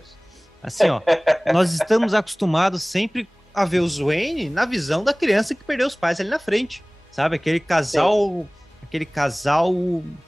Assim, ó, nós estamos acostumados sempre a ver os Wayne na visão da criança que perdeu os pais ali na frente, sabe? Aquele casal, Sim. aquele casal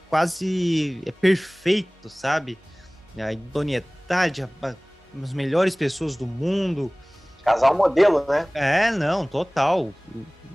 quase é perfeito, sabe? A idoneidade, as melhores pessoas do mundo. Casal modelo, né? É, não, total.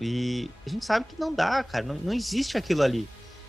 E a gente sabe que não dá, cara. Não, não existe aquilo ali.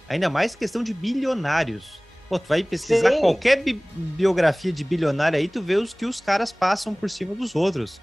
Ainda mais questão de bilionários. Pô, tu vai pesquisar Sim. qualquer bi biografia de bilionário aí, tu vê os que os caras passam por cima dos outros.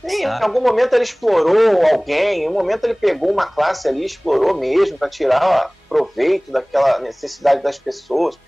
Sim, Sabe? em algum momento ele explorou alguém, em um momento ele pegou uma classe ali, explorou mesmo para tirar proveito daquela necessidade das pessoas.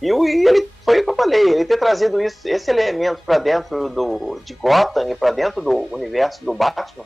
E, o, e ele foi o que eu falei, ele ter trazido isso, esse elemento para dentro do, de Gotham e para dentro do universo do Batman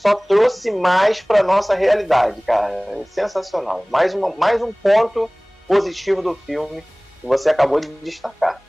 só trouxe mais para nossa realidade, cara. É sensacional. Mais, uma, mais um ponto positivo do filme que você acabou de destacar.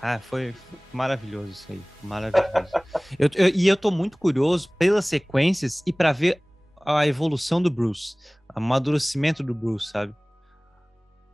Ah, foi maravilhoso isso aí. Maravilhoso. eu, eu, e eu tô muito curioso pelas sequências e para ver a evolução do Bruce, o amadurecimento do Bruce, sabe?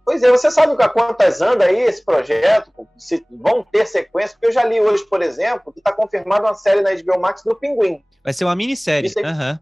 Pois é, você sabe a quantas anda aí esse projeto? Se vão ter sequência? Porque eu já li hoje, por exemplo, que está confirmada uma série na HBO Max do Pinguim. Vai ser uma minissérie. Aí, uhum.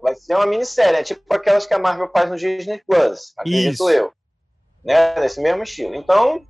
Vai ser uma minissérie, é tipo aquelas que a Marvel faz no Disney Plus, acredito isso. eu. Né? Nesse mesmo estilo. Então,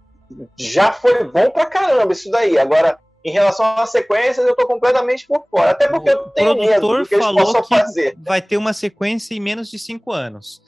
já foi bom pra caramba isso daí. Agora, em relação às sequências, eu tô completamente por fora. Até porque o eu tenho medo do que eles possam fazer. Vai ter uma sequência em menos de cinco anos.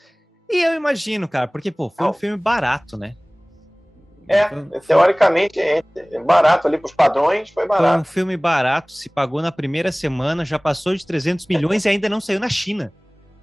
E eu imagino, cara, porque, pô, foi um filme barato, né? É, teoricamente é barato ali para os padrões, foi barato. Foi um filme barato, se pagou na primeira semana, já passou de 300 milhões e ainda não saiu na China.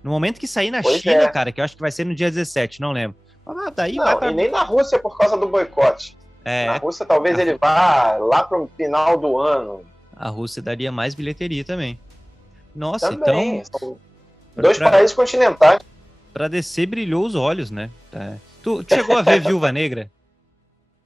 No momento que sair na pois China, é. cara, que eu acho que vai ser no dia 17, não lembro. Ah, daí não, pra... e nem na Rússia por causa do boicote. É. Na Rússia talvez ele vá lá para o final do ano. A Rússia daria mais bilheteria também. Nossa, também. então... São dois pra... países continentais para descer brilhou os olhos, né? É. Tu, tu, chegou a ver Viúva Negra?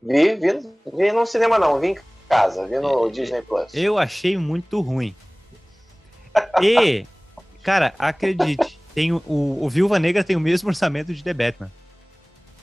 Vi, vi, vi no cinema não, vi em casa, vi no é, Disney Plus. Eu achei muito ruim. E, cara, acredite, tem o, o, Viúva Negra tem o mesmo orçamento de The Batman.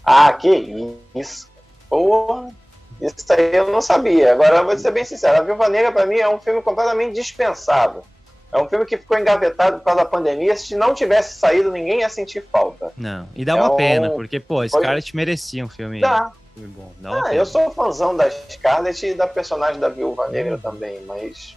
Ah, que isso. Porra, isso aí eu não sabia. Agora, eu vou ser bem sincero, a Viúva Negra para mim é um filme completamente dispensável. É um filme que ficou engavetado por causa da pandemia. Se não tivesse saído, ninguém ia sentir falta. Não, e dá é uma um... pena, porque, pô, Scarlett Foi... merecia um filme, dá. Filme bom. Dá ah, eu sou fãzão da Scarlett e da personagem da Viúva Negra hum. também, mas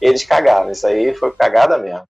eles cagaram. Isso aí foi cagada mesmo.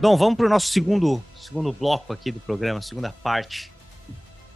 Dom, vamos para o nosso segundo, segundo bloco aqui do programa, segunda parte.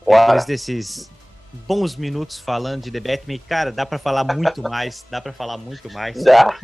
Uau. Depois desses bons minutos falando de The Batman, cara, dá para falar muito mais, dá para falar muito mais. Dá.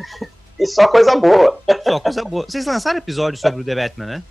E só coisa boa. Só coisa boa. Vocês lançaram episódio sobre o The Batman, né?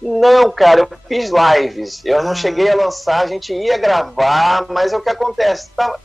Não, cara, eu fiz lives. Eu não ah. cheguei a lançar, a gente ia gravar, mas é o que acontece. Tá,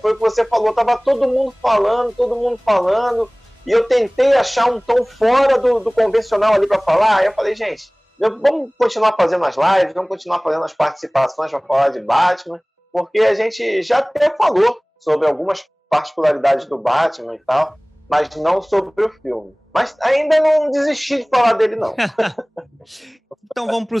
foi o que você falou, tava todo mundo falando, todo mundo falando. E eu tentei achar um tom fora do, do convencional ali para falar. Aí eu falei, gente, vamos continuar fazendo as lives, vamos continuar fazendo as participações para falar de Batman. porque a gente já até falou sobre algumas particularidades do Batman e tal, mas não sobre o filme. Mas ainda não desisti de falar dele, não. então vamos para o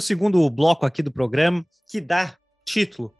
segundo bloco aqui do programa, que dá título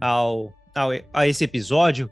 ao, ao, a esse episódio.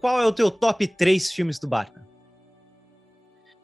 Qual é o teu top 3 filmes do Batman?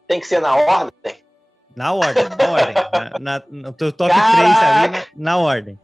Tem que ser na ordem? Na ordem, na ordem. na, na, no teu top Caraca. 3 ali, na, na ordem.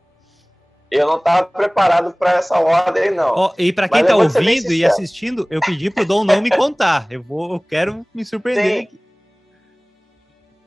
Eu não estava preparado para essa ordem, não. Oh, e para quem está ouvindo e assistindo, eu pedi para o Dom não me contar. Eu vou, eu quero me surpreender aqui.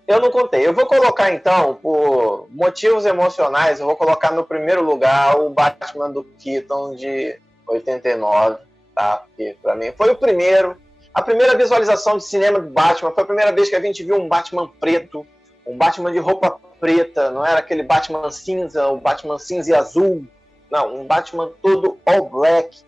Eu não contei. Eu vou colocar, então, por motivos emocionais, eu vou colocar no primeiro lugar o Batman do Keaton de 89, tá? Porque para mim foi o primeiro. A primeira visualização de cinema do Batman foi a primeira vez que a gente viu um Batman preto, um Batman de roupa preta, não era aquele Batman cinza, o Batman cinza e azul, não, um Batman todo all black,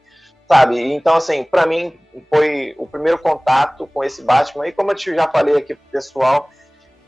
sabe? Então, assim, para mim foi o primeiro contato com esse Batman, e como eu já falei aqui pro pessoal,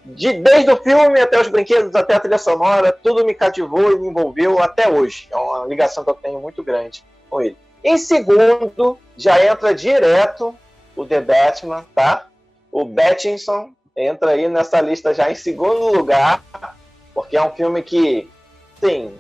de, desde o filme até os brinquedos, até a trilha sonora, tudo me cativou e me envolveu até hoje. É uma ligação que eu tenho muito grande com ele. Em segundo, já entra direto o The Batman, tá? O Battinson entra aí nessa lista já em segundo lugar, porque é um filme que, sim,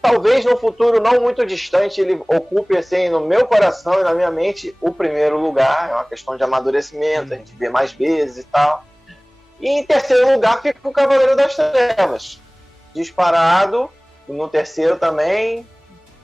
talvez no futuro não muito distante ele ocupe assim no meu coração e na minha mente o primeiro lugar. É uma questão de amadurecimento, a gente vê mais vezes e tal. E em terceiro lugar fica o Cavaleiro das Trevas, disparado. No terceiro também,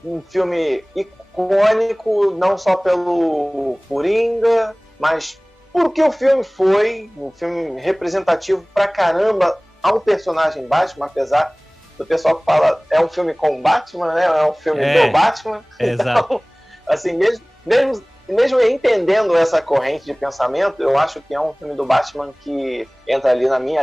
um filme icônico, não só pelo Coringa, mas porque o filme foi um filme representativo pra caramba ao personagem Batman, apesar do pessoal que fala é um filme com Batman, né? É um filme é, do Batman. Exato. Então, assim, mesmo, mesmo, mesmo entendendo essa corrente de pensamento, eu acho que é um filme do Batman que entra ali na minha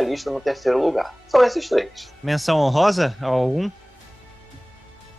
lista no terceiro lugar. São esses três. Menção honrosa? Algum?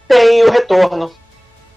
Tem o Retorno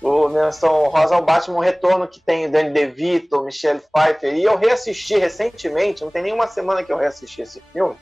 o Menção Rosa ao Batman Retorno, que tem o Danny DeVito, Michelle Pfeiffer, e eu reassisti recentemente, não tem nenhuma semana que eu reassisti esse filme,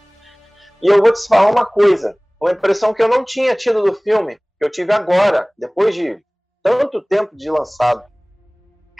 e eu vou te falar uma coisa, uma impressão que eu não tinha tido do filme, que eu tive agora, depois de tanto tempo de lançado.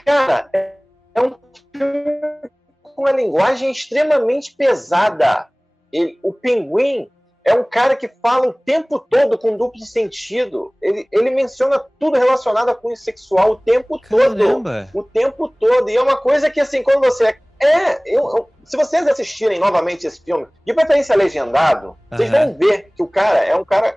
Cara, é um filme com uma linguagem extremamente pesada. Ele, o Pinguim é um cara que fala o tempo todo com duplo sentido. Ele, ele menciona tudo relacionado a cunho sexual o tempo Caramba. todo. O tempo todo. E é uma coisa que, assim, quando você. É, eu, eu, se vocês assistirem novamente esse filme, de preferência legendado, uhum. vocês vão ver que o cara é um cara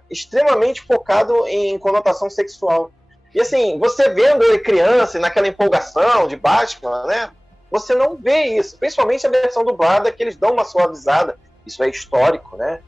extremamente focado em conotação sexual. E assim, você vendo ele criança, naquela empolgação de Batman, né? Você não vê isso. Principalmente a versão dublada, que eles dão uma suavizada. Isso é histórico, né?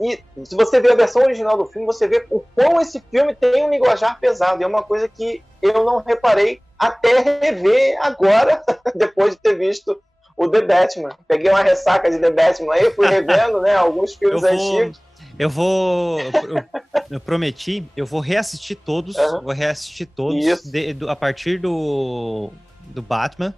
E se você vê a versão original do filme, você vê o quão esse filme tem um linguajar pesado. E é uma coisa que eu não reparei até rever agora, depois de ter visto o The Batman. Peguei uma ressaca de The Batman aí, fui revendo né, alguns filmes eu vou, antigos. Eu vou. Eu, eu, prometi, eu vou reassistir todos. Uhum. Vou reassistir todos de, do, a partir do, do Batman.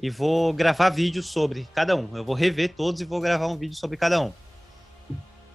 E vou gravar vídeos sobre cada um. Eu vou rever todos e vou gravar um vídeo sobre cada um.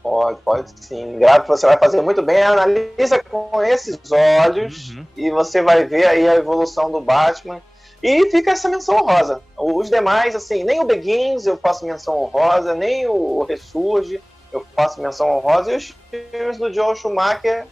Pode, pode sim. Grave, você vai fazer muito bem. Analisa com esses olhos uhum. e você vai ver aí a evolução do Batman. E fica essa menção honrosa. Os demais, assim, nem o Begins eu faço menção honrosa, nem o Ressurge eu faço menção honrosa. E os filmes do Joe Schumacher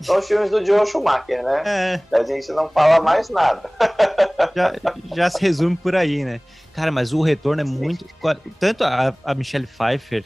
são os filmes do Joe Schumacher, né? É. A gente não fala mais nada. Já, já se resume por aí, né? Cara, mas o retorno é muito. Tanto a, a Michelle Pfeiffer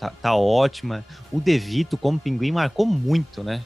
tá, tá, ótima. O Devito, como pinguim, marcou muito, né?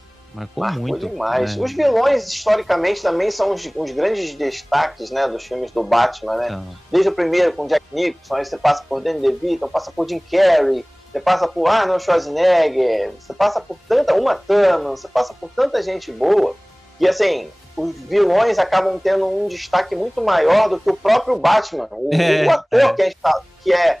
Marcou, marcou muito. demais. Né? Os vilões, historicamente, também são os, os, grandes destaques né, dos filmes do Batman, né? Então. Desde o primeiro com Jack Nicholson, aí você passa por Danny DeVito, passa por Jim Carrey, você passa por Arnold Schwarzenegger, você passa por tanta. Uma Thurman, você passa por tanta gente boa. E assim, os vilões acabam tendo um destaque muito maior do que o próprio Batman. O, é, o ator é. Que, é, que é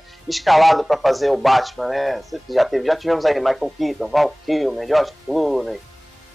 escalado para fazer o Batman, né? Já, teve, já tivemos aí Michael Keaton, Val Kilmer, George Clooney,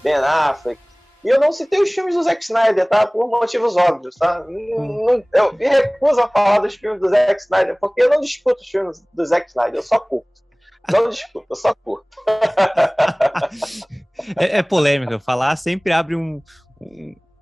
Ben Affleck. E eu não citei os filmes do Zack Snyder, tá? Por motivos óbvios, tá? Hum. Não, eu me recuso a falar dos filmes do Zack Snyder, porque eu não discuto os filmes do Zack Snyder, eu só curto. Não discuto, eu só curto. é, é polêmica, falar sempre abre um,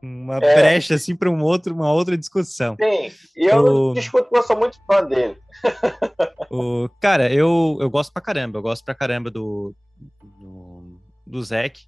uma é. brecha assim para um outro, uma outra discussão. Sim, e eu o... discuto porque eu sou muito fã dele. o... Cara, eu, eu gosto pra caramba, eu gosto pra caramba do, do, do Zack,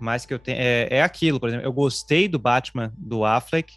mas que eu tenho. É, é aquilo, por exemplo, eu gostei do Batman do Affleck,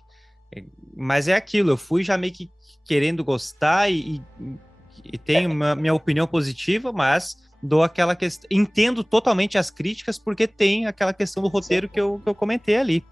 mas é aquilo, eu fui já meio que querendo gostar e, e, e tenho uma, minha opinião positiva, mas dou aquela questão. Entendo totalmente as críticas, porque tem aquela questão do roteiro que eu, que eu comentei ali.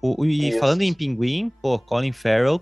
O, e Isso. falando em Pinguim, pô, Colin Farrell,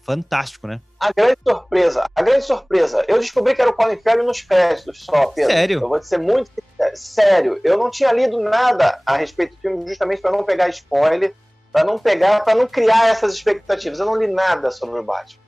fantástico, né? A grande surpresa, a grande surpresa, eu descobri que era o Colin Farrell nos créditos só, Pedro. Sério? Eu vou ser muito sério. Eu não tinha lido nada a respeito do filme, justamente para não pegar spoiler, para não pegar, para não criar essas expectativas. Eu não li nada sobre o Batman.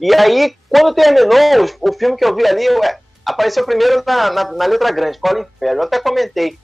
E aí, quando terminou o filme que eu vi ali, eu, apareceu primeiro na, na, na, letra grande, Colin Farrell. Eu até comentei.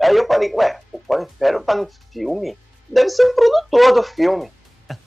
Aí eu falei, ué, o Colin Farrell tá no filme? Deve ser o produtor do filme.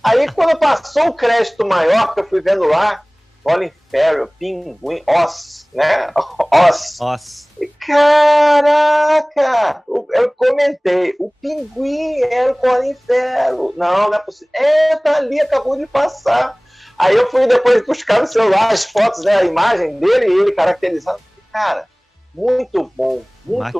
Aí quando passou o crédito maior, que eu fui vendo lá, Colin Farrell, Pinguim, Oz, né? Oz. Oz. Caraca! Eu comentei, o Pinguim era o Colin Farrell. Não, não é possível. É, tá ali, acabou de passar. Aí eu fui depois buscar no celular as fotos, né, a imagem dele e ele caracterizado. Cara, muito bom. Muito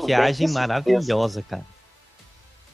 maquiagem bem. maravilhosa, cara.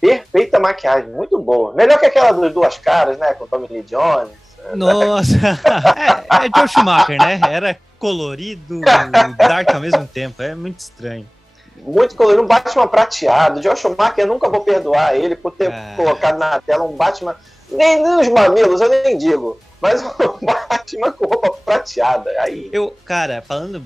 Perfeita maquiagem, muito boa. Melhor que aquela dos duas caras, né, com Tommy Lee Jones. Nossa, é, é Joe Schumacher, né? Era colorido e dark ao mesmo tempo. É muito estranho. Muito colorido, um Batman prateado. Joe Schumacher, eu nunca vou perdoar ele por ter ah. colocado na tela um Batman. Nem nos mamilos, eu nem digo mas o Batman com roupa prateada. Aí... Eu, cara, falando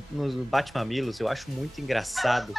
nos Batman Milos, eu acho muito engraçado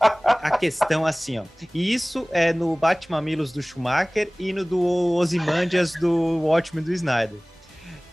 a questão assim, ó. E isso é no Batman Milos do Schumacher e no do Ozymandias do Watchmen do Snyder.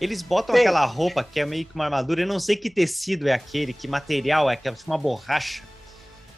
Eles botam Sim. aquela roupa que é meio que uma armadura, eu não sei que tecido é aquele, que material é, que é uma borracha.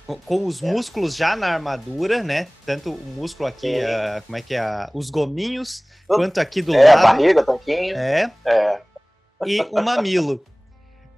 Com, os músculos já na armadura, né? Tanto o músculo aqui, a, como é que é? os gominhos quanto aqui do é, lado. É, a barriga, tanquinho. É. é. E o mamilo.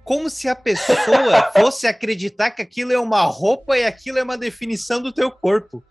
Como se a pessoa fosse acreditar que aquilo é uma roupa e aquilo é uma definição do teu corpo.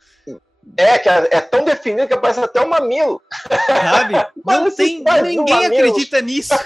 É, que é, é tão definido que parece até um mamilo. Sabe? Não tem, ninguém acredita nisso.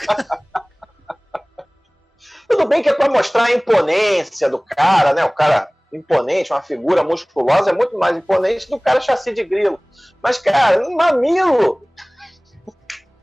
Tudo bem que é para mostrar a imponência do cara, né? O cara imponente, uma figura musculosa é muito mais imponente do cara chassi de grilo. Mas, cara, um mamilo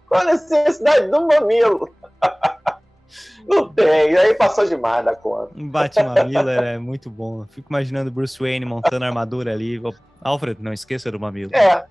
qual a necessidade do mamilo? Não tem, aí passou demais da conta. Um Bate-mamilo é muito bom. Fico imaginando Bruce Wayne montando a armadura ali. Alfred, não esqueça do mamilo. É.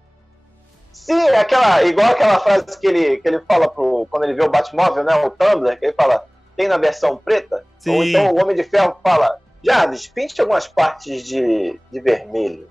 Sim, é aquela, igual aquela frase que ele, que ele fala pro, quando ele vê o Batmóvel, né? O Tumblr, que ele fala, tem na versão preta? Sim. Ou então o Homem de Ferro fala, Jarvis, pinte algumas partes de, de vermelho.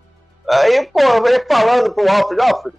Aí, pô, ele falando pro Alfred, Alfred,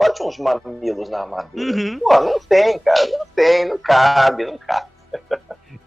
Pode uns mamilos na armadura. Uhum. Pô, não tem, cara. Não tem, não cabe, não cabe.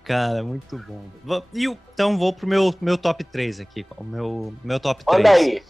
Cara, muito bom. E então vou pro meu, meu top 3 aqui. O meu, meu top 3. Olha aí.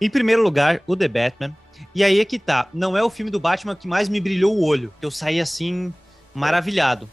Em primeiro lugar, o The Batman. E aí é que tá. Não é o filme do Batman que mais me brilhou o olho. Que eu saí assim, maravilhado.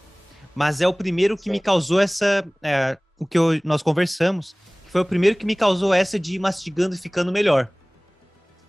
Mas é o primeiro que Sim. me causou essa. É, o que eu, nós conversamos. Que foi o primeiro que me causou essa de ir mastigando e ficando melhor.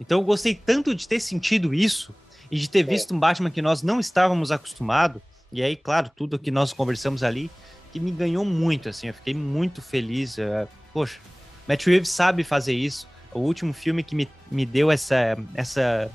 Então eu gostei tanto de ter sentido isso e de ter visto um Batman que nós não estávamos acostumados. E aí, claro, tudo que nós conversamos ali, que me ganhou muito, assim, eu fiquei muito feliz. Uh, poxa, Matt Reeves sabe fazer isso. O último filme que me, me deu essa, essa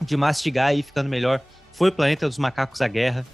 de mastigar e ficando melhor foi Planeta dos Macacos a Guerra.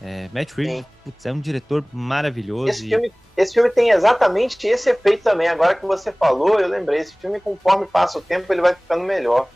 É, Matt Reeves putz, é um diretor maravilhoso. Esse, e... filme, esse filme tem exatamente esse efeito também. Agora que você falou, eu lembrei. Esse filme, conforme passa o tempo, ele vai ficando melhor.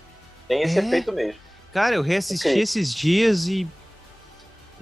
Tem esse é... efeito mesmo. Cara, eu reassisti okay. esses dias e.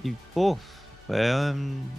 E, pô, é...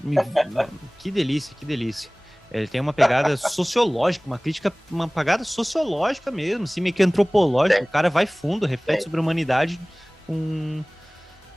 que delícia, que delícia. Ele tem uma pegada sociológica, uma crítica, uma pegada sociológica mesmo, assim, meio que antropológica. O cara vai fundo, reflete sobre a humanidade com,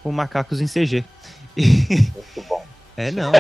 com macacos em CG. Muito bom. É, não.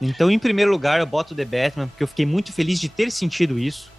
Então, em primeiro lugar, eu boto The Batman, porque eu fiquei muito feliz de ter sentido isso.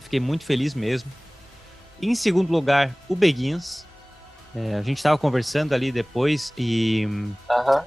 Fiquei muito feliz mesmo. Em segundo lugar, o Begins. É, a gente estava conversando ali depois e. Uhum.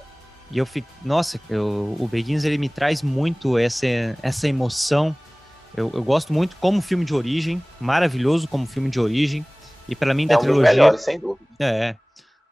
E eu fico. Nossa, eu, o Begins ele me traz muito essa, essa emoção. Eu, eu gosto muito como filme de origem, maravilhoso como filme de origem. E para mim da é um dos trilogia, melhores, sem dúvida. é.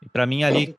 E para mim ali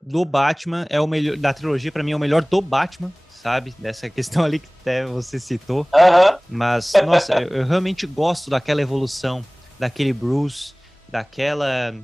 do Batman é o melhor da trilogia, para mim é o melhor do Batman, sabe? Dessa questão ali que até você citou. Aham. Mas, nossa, eu, eu realmente gosto daquela evolução, daquele Bruce, daquela.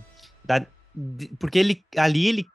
Da, de- porque ele ali ele,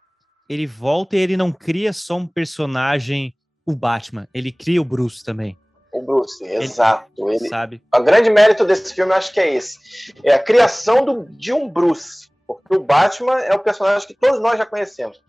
ele volta e ele não cria só um personagem, o Batman, ele cria o Bruce também, O Bruce, exato. Ele, sabe? O grande mérito desse filme, eu acho que é esse. É a criação do- de um Bruce. Porque o Batman é o personagem que todos nós já conhecemos.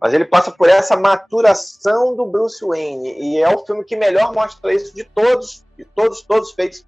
Mas ele passa por essa maturação do Bruce Wayne. E é o filme que melhor mostra isso de todos, de todos, todos feitos.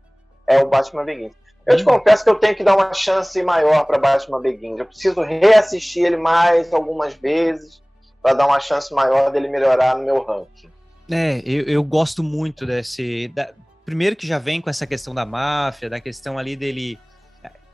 É o Batman Begins. Eu te Hum. confesso que eu tenho que dar uma chance maior para Batman Begins. Eu preciso reassistir ele mais algumas vezes para dar uma chance maior dele melhorar no meu ranking. É, eu, eu gosto muito desse. da- primeiro que já vem com essa questão da máfia, da questão ali dele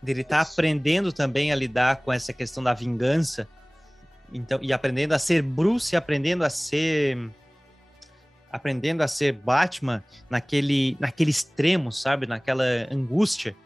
dele tá Isso. aprendendo também a lidar com essa questão da vingança. Então, e aprendendo a ser Bruce, e aprendendo a ser aprendendo a ser Batman naquele naquele extremo, sabe, naquela angústia.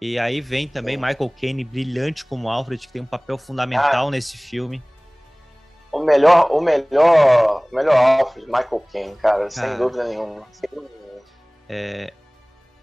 E aí vem também. Michael Caine brilhante como Alfred, que tem um papel fundamental nesse filme. O melhor, o melhor, o melhor Alfred, Michael Caine, cara, sem dúvida nenhuma. Sem dúvida nenhuma.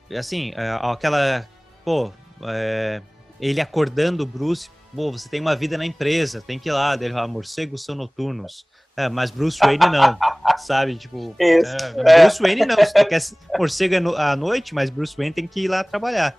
E assim, é, aquela. Pô, é, ele acordando o Bruce. Pô, você tem uma vida na empresa, tem que ir lá. Dele fala, morcegos são noturnos. É, mas Bruce Wayne não, sabe? Tipo, Isso, é, é. Bruce Wayne não. Você quer morcego é à noite, mas Bruce Wayne tem que ir lá trabalhar.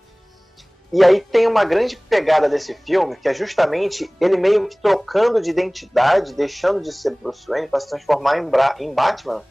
E aí tem uma grande pegada desse filme, que é justamente ele meio que trocando de identidade, deixando de ser Bruce Wayne para se transformar em, Bra- em Batman.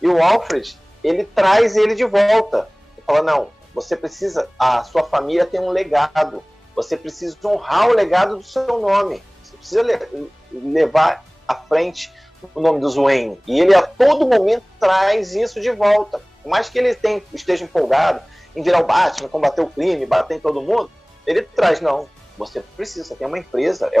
E o Alfred, ele traz ele de volta. Ele fala, não, você precisa, a sua família tem um legado. Você precisa honrar o legado do seu nome. Você precisa le- levar à frente o nome dos Wayne. E ele a todo momento traz isso de volta. Por mais que ele tenha, esteja empolgado em virar o Batman, combater o crime, bater em todo mundo, ele traz, não, você precisa, tem uma empresa, é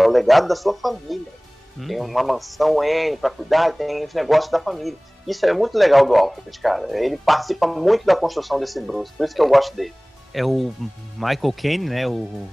o legado da sua família. Tem Hum, uma mansão N para cuidar, tem os negócios da família. Isso é muito legal do Alfred, cara. Ele participa muito da construção desse Bruce, por isso que eu gosto dele. É o Michael Caine, né? O,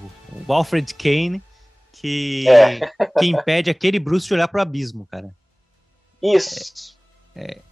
o Alfred Caine, que, É. que impede aquele Bruce de olhar pro abismo, cara. Isso.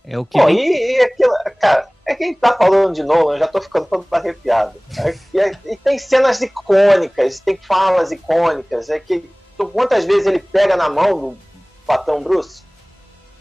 É o que Pô, vem- e, e aquilo, cara, é que a gente tá falando de Nolan, eu já tô ficando todo arrepiado. É, E, é- e tem cenas icônicas, tem falas icônicas. É que quantas vezes ele pega na mão do Patão Bruce?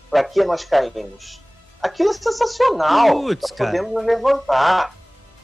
Pra que nós caímos? Aquilo é sensacional. Putz, podemos nos levantar.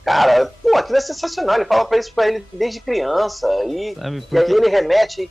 Cara, pô, aquilo é sensacional. Ele fala pra isso pra ele desde criança. E, e aí ele remete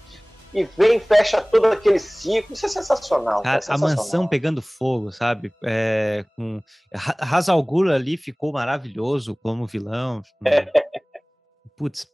e vem fecha todo aquele ciclo. Isso é sensacional. Cara, é a sensacional. mansão pegando fogo, sabe? É, com Ra- Ra's al Ghul ali ficou maravilhoso como vilão. Putz,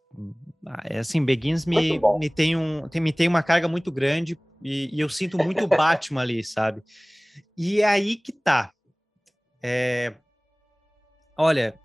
ah, é assim, Begins me, me tem um tem, me tem uma carga muito grande e, e eu sinto muito Batman ali, sabe? E é aí que tá. É, olha,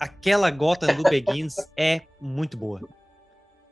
aquela Gotham do Begins é muito boa.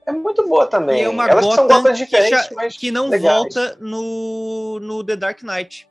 É muito boa também. E é uma Elas são Gotham gotas que, diferentes, já- mas que não legais. volta no, no The Dark Knight.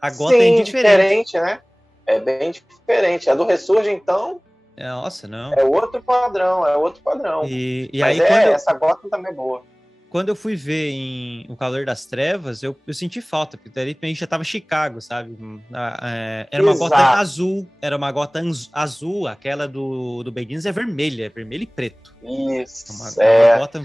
A Gotham Sim, é diferente. diferente, né? É bem diferente. A do Ressurge, então, Nossa, não. é outro padrão, é outro padrão. E, e aí, é, quando, eu- essa Gotham também é boa. quando eu fui ver em O Calor das Trevas, eu, eu senti falta, porque daí a gente já tava Chicago, sabe? Ah, é, Era uma Exato. Gotham azul, era uma Gotham az- azul, aquela do, do Begins é vermelha, é vermelho e preto. É Isso. uma, é, uma Gotham é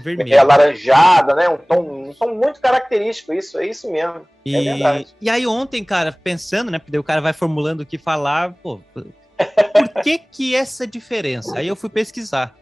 vermelha. alaranjada, né? Um tom, um tom muito característico, isso, é isso mesmo. E, é verdade. e aí ontem, cara, pensando, né? Porque daí o cara vai formulando o que falar, pô, por que que essa diferença? Aí eu fui pesquisar.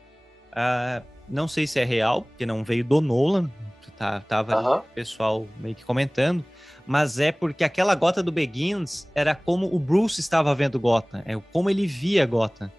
Ah, não sei se é real, porque não veio do Nolan, tá, tava Aham. o pessoal meio que comentando, mas é porque aquela gota do Begins era como o Bruce estava vendo Gotham, é como ele via Gotham.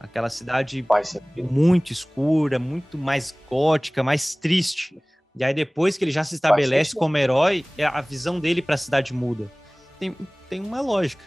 Aquela cidade muito escura, muito mais gótica, mais triste. E aí depois que ele já se estabelece como herói, é a visão dele para a cidade muda. Tem, tem uma lógica.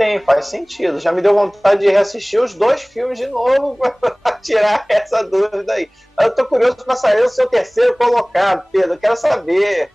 Tem, faz sentido. Já me deu vontade de reassistir os dois filmes de novo para tirar essa dúvida aí. Eu tô curioso para sair o seu terceiro colocado, Pedro. Eu quero saber.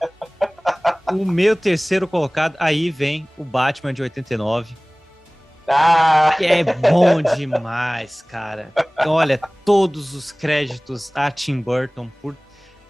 O meu terceiro colocado, aí vem o Batman de 89, Ah, que é bom demais, cara. olha, todos os créditos a Tim Burton por,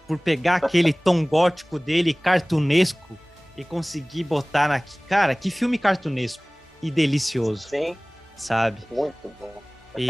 por pegar aquele tom gótico dele, cartunesco, e conseguir botar na. Cara, que filme cartunesco e delicioso. Sim. Sabe? Muito bom. E,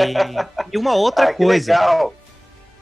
e uma outra Ah, que coisa. legal.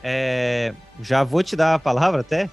É, já vou te dar a palavra até,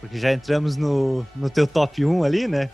porque já entramos no, no teu top 1 ali, né?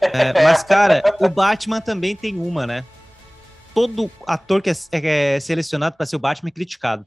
É, mas, cara, o Batman também tem uma, né? Todo ator que é, é selecionado para ser o Batman é criticado.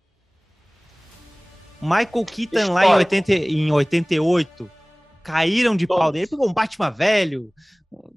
Michael Keaton lá em, Histórico. 80, em 88 caíram de pau Todos. dele, pegou um Batman velho.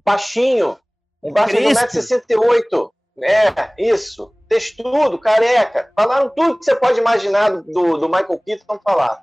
Baixinho. Um Batman de Crespo. 1,68m. É, isso. Textudo, careca. Falaram tudo que você pode imaginar do, do Michael Keaton falar.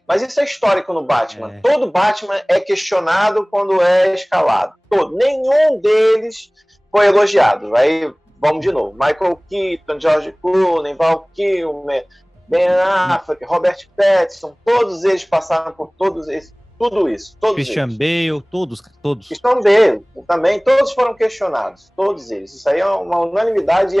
Mas isso é histórico no Batman. É. Todo Batman é questionado quando é escalado. Todo. Nenhum deles foi elogiado. Aí, vamos de novo. Michael Keaton, George Clooney, Val Kilmer, Ben Affleck, Robert Pattinson, todos eles passaram por todos esses, tudo isso. Todos Christian eles. Bale, todos, todos. Estão dele também, todos foram questionados, todos eles. Isso aí é uma unanimidade e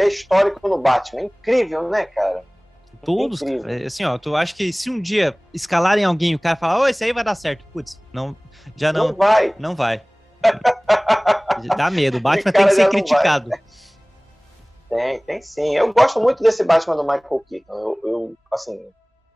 é histórico no Batman. É incrível, né, cara? Todos, Incrível. É, Assim, ó, tu acha que se um dia escalarem alguém e o cara falar, ô, esse aí vai dar certo. Putz, não, já Não, não, vai. não vai. Dá medo. O Batman tem que ser vai. criticado. Tem, tem sim. Eu gosto muito desse Batman do Michael Keaton. Eu, eu, assim,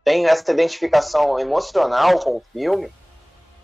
tenho essa identificação emocional com o filme,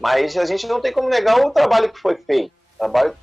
mas a gente não tem como negar o trabalho que foi feito. O trabalho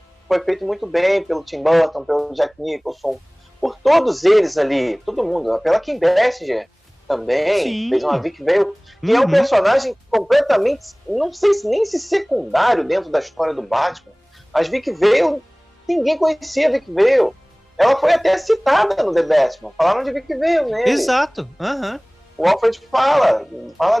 foi feito muito bem pelo Tim Burton, pelo Jack Nicholson, por todos eles ali, todo mundo, pela Kim Basinger também, Sim. fez uma Vic Vale, que é um Uhum. personagem completamente, não sei se nem se secundário dentro da história do Batman, mas Vic Vale, ninguém conhecia Vic Vale. Ela foi até citada no The Batman, falaram de Vic Vale nele. Exato. aham. O Alfred fala, fala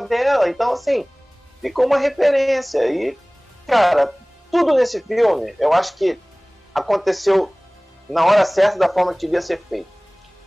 dela. Então, assim, ficou uma referência. E, cara, tudo nesse filme, eu acho que aconteceu na hora certa, da forma que devia ser feito.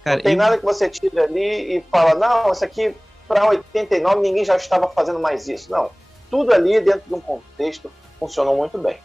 Cara, não tem e- nada que você tira ali e fala, não, isso aqui para 89 ninguém já estava fazendo mais isso. Não. Tudo ali dentro de um contexto funcionou muito bem.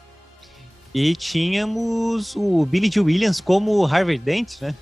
E tínhamos o Billy Dee Williams como Harvey Dent, né?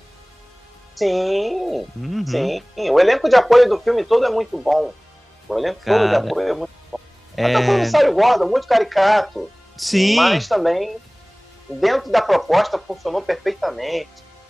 Sim, Uhum. sim. O elenco de apoio do filme todo é muito bom. O elenco todo de Cara, apoio é muito É, Até o comissário Gordon, muito caricato. Sim, Mas também, dentro da proposta, funcionou perfeitamente.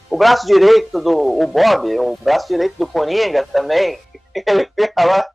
O braço direito do o Bob, o braço direito do Coringa também, ele fica lá,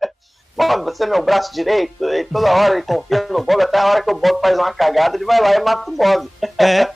Bob, você é meu braço direito, e toda hora ele confia no Bob, até a hora que o Bob faz uma cagada, ele vai lá e mata o Bob. é.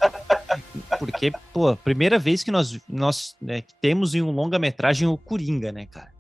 Porque, pô, primeira vez que nós, nós né, temos em um longa-metragem o Coringa, né, cara?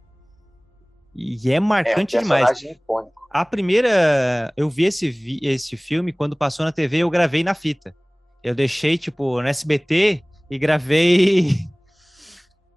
E é É um marcante demais. icônico. A primeira. Eu vi esse, esse filme quando passou na TV, eu gravei na fita. Eu deixei, tipo, no SBT e gravei.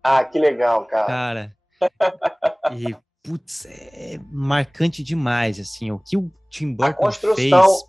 Ah, que legal, cara. Cara. E, putz, é marcante demais, assim. O que o Tim Burton construção- fez.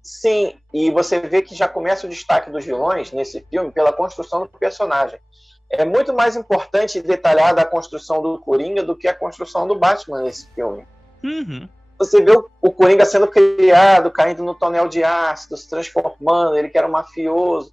Sim, e você vê que já começa o destaque dos vilões nesse filme pela construção do personagem. É muito mais importante e detalhada a construção do Coringa do que a construção do Batman nesse filme. Uhum. Você vê o, o Coringa sendo criado, caindo no tonel de ácido, se transformando, ele que era um mafioso,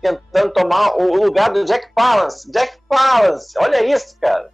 tentando tomar o lugar do Jack Palance. Jack Palance, olha isso, cara.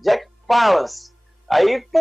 Jack Palance. Aí, pô,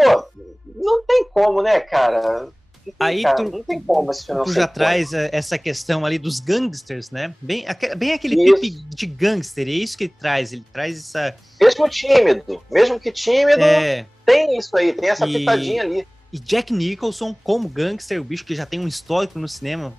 não tem como, né, cara? Aí cara, tu- não tem como Tu já traz eh, essa questão ali dos gangsters, né? Bem, bem aquele Isso. pipe de gangster, é isso que ele traz. Ele traz essa. Mesmo tímido, mesmo que tímido, É, tem isso aí, tem essa E- pitadinha ali. e Jack Nicholson como gangster, o bicho que já tem um histórico no cinema,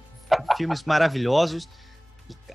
filmes maravilhosos.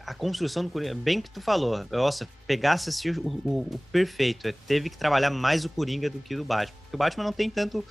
A construção do Coringa, bem que tu falou, nossa, pegasse assim, o, o- o perfeito, é, teve que trabalhar mais o Coringa do que o do Batman, porque o Batman não tem tanto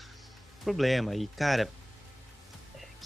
problema, e cara,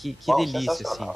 que, que Bom, delícia, assim.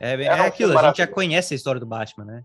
É, é, É aquilo, a gente já conhece a história do Batman, né?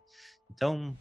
Então,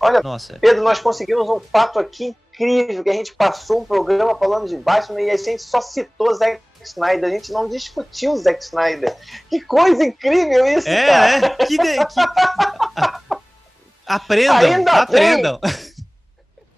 Olha, nossa, Pedro, nós conseguimos um fato aqui incrível, que a gente passou um programa falando de Batman e a gente só citou Zack Snyder, a gente não discutiu o Zack Snyder. Que coisa incrível isso, cara! É? Que, de- que- Aprendam, Ainda bem.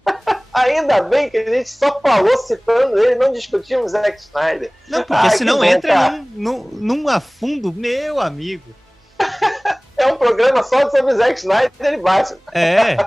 Ainda bem que a gente só falou citando ele, não discutimos Zack Snyder. Não, porque Ai, senão bom, entra cara. num, num, num afundo, meu amigo. É um programa só sobre Zack Snyder e Batman. É.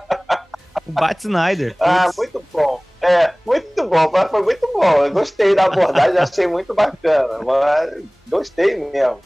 O Bat Snyder. Ah, muito bom. É, muito bom, foi muito bom. Eu gostei da abordagem, achei muito bacana, mas gostei mesmo.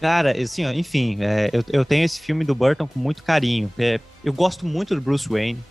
Cara, assim, ó, enfim, é, eu, eu tenho esse filme do Burton com muito carinho. É, eu gosto muito do Bruce Wayne,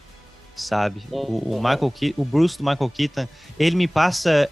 sabe? O, o uhum. Michael o Bruce do Michael Keaton, ele me passa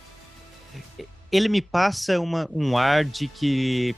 ele me passa uma, um ar de que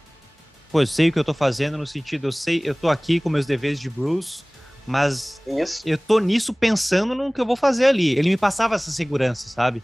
pô, eu sei o que eu tô fazendo no sentido, eu sei, eu tô aqui com meus deveres de Bruce, mas Isso. eu tô nisso pensando no que eu vou fazer ali. Ele me passava essa segurança, sabe?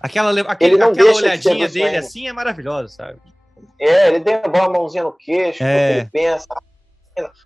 Aquela, aquele, aquela olhadinha de dele assim é maravilhosa, sabe? É, ele tem a mãozinha no queixo, é. ele pensa,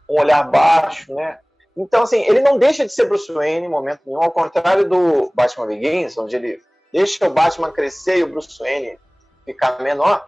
um olhar baixo, né? Então, assim, ele não deixa de ser Bruce Wayne em momento nenhum, ao contrário do Batman Begins, onde ele deixa o Batman crescer e o Bruce Wayne ficar menor.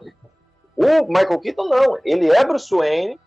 O Michael Keaton não, ele é Bruce Wayne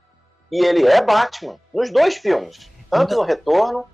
e ele é Batman, nos dois filmes, tanto então... no Retorno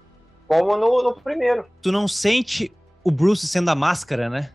como no, no, primeiro. Tu não sente o Bruce sendo a máscara, né?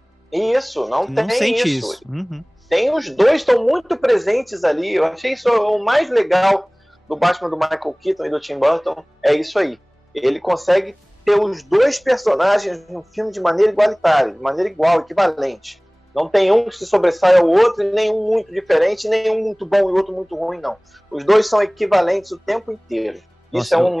Isso, não, não tem sente isso. isso. Uhum. Tem os dois, estão muito presentes ali. Eu achei isso o mais legal do Batman do Michael Keaton e do Tim Burton. É isso aí. Ele consegue ter os dois personagens no filme de maneira igualitária, de maneira igual, equivalente. Não tem um que se sobressai ao outro, nenhum muito diferente, nenhum muito bom e outro muito ruim, não. Os dois são equivalentes o tempo inteiro. Nossa, Isso é um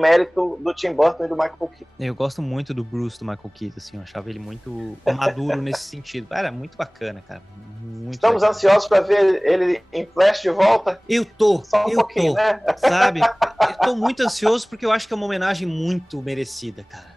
mérito do Tim Burton e do Michael Keaton. Eu gosto muito do Bruce do Michael Keaton, assim, eu achava ele muito maduro nesse sentido. Era muito bacana, cara. Muito Estamos legal. ansiosos para ver ele em Flash de volta. Eu tô, Só um eu tô, né? sabe? Eu tô muito ansioso porque eu acho que é uma homenagem muito merecida, cara.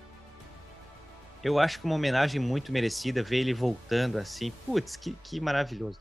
Eu acho que é uma homenagem muito merecida ver ele voltando assim. Putz, que, que maravilhoso.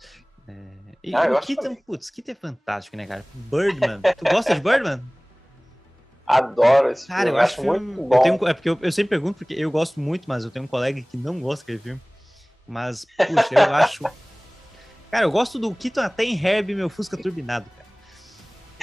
É... E ah, o Keaton, putz, Keaton é fantástico, né, cara? Birdman. tu gosta de Birdman? Adoro esse Cara, filme, eu acho muito bom. Eu tenho, é porque eu, eu, sempre pergunto, porque eu gosto muito, mas eu tenho um colega que não gosta daquele filme. Mas, puxa, eu acho. Cara, eu gosto do Keaton até em Herb, meu Fusca turbinado,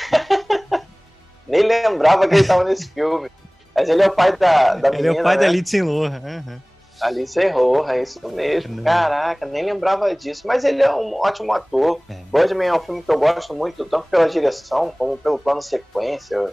cara. Nem lembrava que ele estava nesse filme. Mas ele é o pai da, da menina, Ele é o pai né? da Lindsay Lohan. Uhum. A Lindsay Lohan, é isso mesmo. Não. Caraca, nem lembrava disso. Mas ele é um ótimo ator. É. Birdman é um filme que eu gosto muito, tanto pela direção como pelo plano sequência.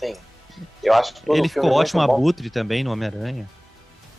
Sim. Eu acho que Ele ficou ótimo abutre também no Homem-Aranha.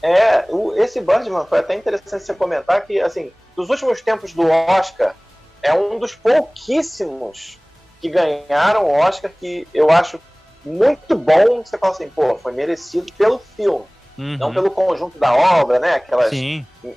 É, o, esse Birdman foi até interessante você comentar que, assim, dos últimos tempos do Oscar, é um dos pouquíssimos que ganharam o Oscar que eu acho muito bom. Você fala assim, pô, foi merecido pelo filme, uhum. não pelo conjunto da obra, né? Aquelas,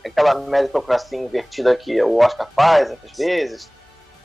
aquela meritocracia invertida que o Oscar faz, às vezes.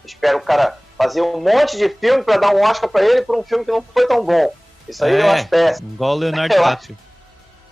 Espera o cara fazer um monte de filme para dar um Oscar para ele por um filme que não foi tão bom. Isso aí é, eu acho péssimo. Igual o Leonardo DiCaprio.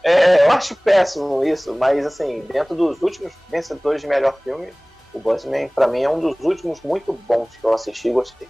É, eu acho péssimo isso, mas assim, dentro dos últimos vencedores de melhor filme, o Buzzman, para mim, é um dos últimos muito bons que eu assisti e gostei.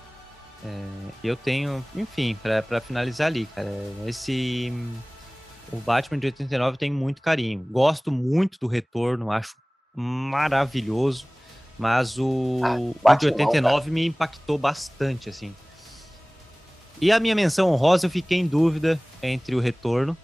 É, eu tenho, enfim, para finalizar ali, cara, esse. O Batman de 89 tem muito carinho. Gosto muito do retorno, acho maravilhoso. Mas o, ah, o de 89 me impactou bastante, assim. E a minha menção honrosa, eu fiquei em dúvida entre o retorno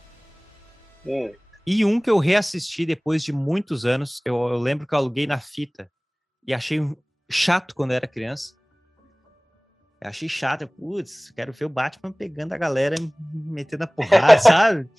hum. e um que eu reassisti depois de muitos anos. Eu, eu lembro que eu aluguei na fita e achei chato quando eu era criança. Eu achei chato, putz, quero ver o Batman pegando a galera metendo a porrada, sabe?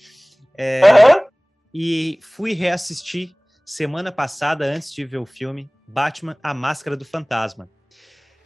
É, uhum. E fui reassistir semana passada, antes de ver o filme, Batman, A Máscara do Fantasma.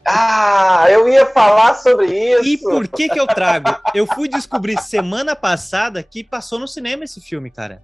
Ah, eu ia falar sobre isso. E por que que eu trago? Eu fui descobrir semana passada que passou no cinema esse filme, cara.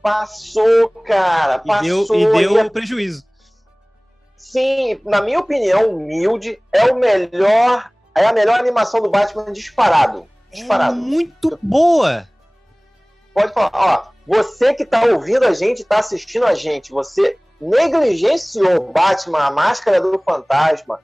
Passou, cara, passou. E deu, e deu ia... prejuízo. Sim, na minha opinião, humilde, é o melhor é a melhor animação do Batman disparado. Disparado. É muito boa. Pode falar, ó, você que tá ouvindo a gente, tá assistindo a gente, você negligenciou Batman, a máscara do fantasma,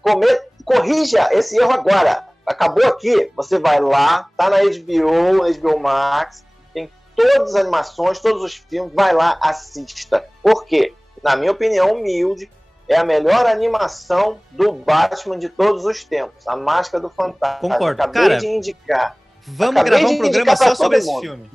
come, corrija esse erro agora. Acabou aqui, você vai lá, tá na HBO, na HBO Max, tem todas as animações, todos os filmes, vai lá, assista. Por quê? Na minha opinião humilde, é a melhor animação do Batman de todos os tempos. A Máscara do Fantasma. Concordo. Acabei Cara, de indicar. Vamos Acabei gravar um programa só sobre esse filme.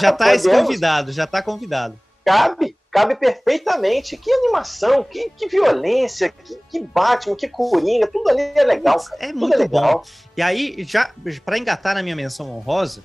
Já está convidado, já está convidado. Cabe, cabe perfeitamente. Que animação, que, que violência, que, que Batman, que Coringa, tudo ali é legal. Cara. É muito é bom. E aí, já para engatar na minha menção honrosa,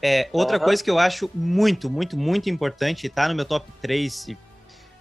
É, outra uhum. coisa que eu acho muito, muito, muito importante, tá no meu top 3,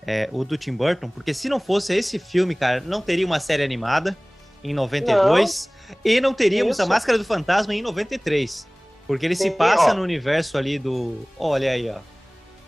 é, o do Tim Burton, porque se não fosse esse filme, cara, não teria uma série animada em 92 não. e não teríamos Isso. a Máscara do Fantasma em 93. Porque ele Sim, se passa ó. no universo ali do. Olha aí, ó.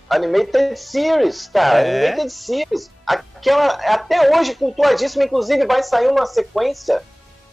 Animated Series, cara. É. Animated Series. Aquela, até hoje, cultuadíssima. Inclusive, vai sair uma sequência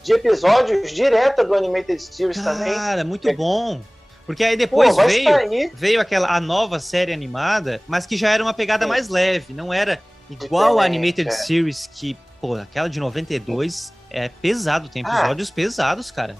de episódios direta do Animated Series cara, também. Cara, muito é. bom. Porque aí depois Pô, veio, veio aquela a nova série animada, mas que já era uma pegada Sim. mais leve, não era igual a Animated é. Series, que, pô, aquela de 92 é pesado, tem ah. episódios ah, pesados, cara.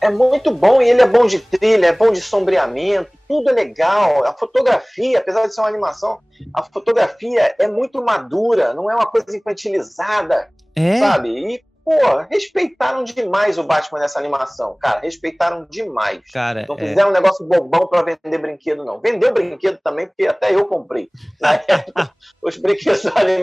É muito bom, e ele é bom de trilha, é bom de sombreamento, tudo é legal. A fotografia, apesar de ser uma animação, a fotografia é muito madura, não é uma coisa infantilizada, é. sabe? E pô, respeitaram demais o Batman nessa animação, cara. Respeitaram demais. Cara, não é. fizeram é... um negócio bobão para vender brinquedo, não. Vendeu brinquedo também, porque até eu comprei. Na época, os brinquedos ali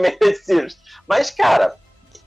merecidos. Mas, cara,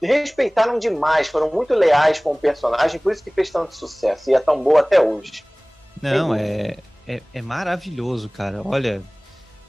respeitaram demais, foram muito leais com o personagem, por isso que fez tanto sucesso e é tão boa até hoje. Não, é, é, é maravilhoso, cara. Olha,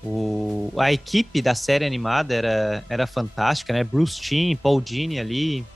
o, a equipe da série animada era, era fantástica, né? Bruce Timm, Paul Dini ali,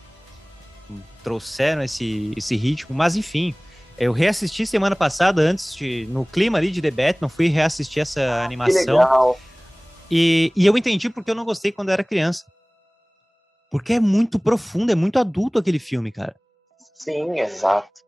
trouxeram esse, esse ritmo, mas enfim, eu reassisti semana passada, antes de. No clima ali de The Batman, fui reassistir essa ah, animação. Que legal. E, e eu entendi porque eu não gostei quando eu era criança. Porque é muito profundo, é muito adulto aquele filme, cara. Sim, exato.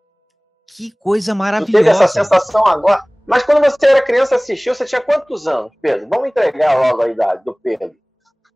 Que coisa maravilhosa. Tu teve essa sensação agora. Mas quando você era criança assistiu, você tinha quantos anos, Pedro? Vamos entregar logo a idade do Pedro.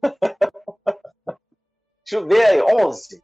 Deixa eu ver aí, 11.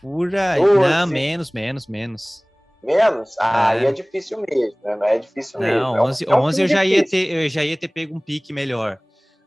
Por aí. Não, menos, menos, menos. Menos? Ah, é. aí é difícil mesmo, né? Não é difícil não, mesmo. Não, 11, é um, 11 é um eu, já ia ter, eu já ia ter pego um pique melhor.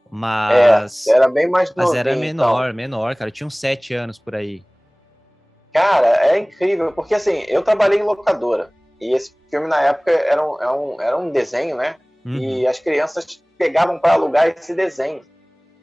Mas. É, era bem mais novinho, Mas era menor, então. menor, cara. Eu tinha uns 7 anos por aí. Cara, é incrível, porque assim, eu trabalhei em locadora. E esse filme, na época, era um, era um, era um desenho, né? Uhum. E as crianças pegavam para alugar esse desenho.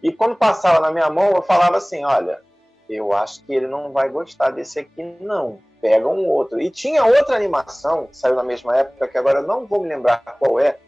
E quando passava na minha mão, eu falava assim: olha, eu acho que ele não vai gostar desse aqui, não. Pega um outro. E tinha outra animação que saiu na mesma época, que agora eu não vou me lembrar qual é.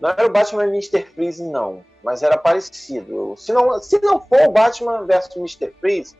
Não era o Batman Mr. Freeze, não. Mas era parecido. Se não, se não for o Batman versus Mr. Freeze,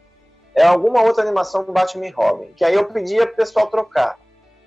é alguma outra animação do Batman e Robin. Que aí eu pedia pro pessoal trocar.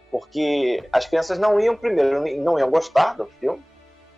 Porque as crianças não iam, primeiro, não iam gostar do filme.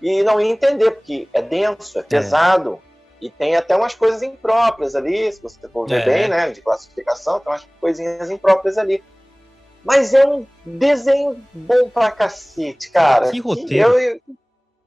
E não iam entender, porque é denso, é, é. pesado. E tem até umas coisas impróprias ali, se você for ver é. bem, né? De classificação, tem umas coisinhas impróprias ali. Mas é um desenho bom pra cacete, cara. Que roteiro. Eu,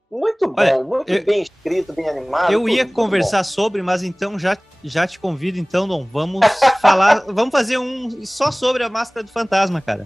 muito bom, Olha, muito eu, bem escrito, bem animado. Eu ia conversar sobre, mas então já, já te convido, então, não. Vamos falar. vamos fazer um só sobre a máscara do fantasma, cara.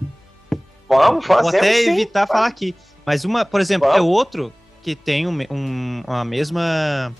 Vamos, Vou até sim, evitar falar aqui. Mas uma, por exemplo, vamos. é outro que tem um, um, uma mesma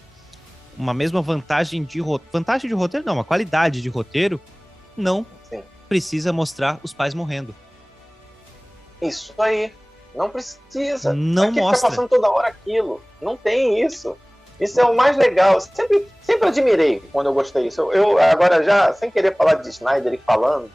uma mesma vantagem de vantagem de roteiro, não, uma qualidade de roteiro, não Sim. precisa mostrar os pais morrendo. Isso aí. Não precisa. Não Aqui mostra. Fica passando toda hora aquilo. Não tem isso. Isso é o mais legal. Sempre, sempre admirei quando eu gostei disso. Eu, eu, agora já, sem querer falar de Snyder e falando,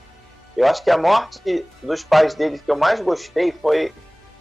eu acho que a morte dos pais dele que eu mais gostei foi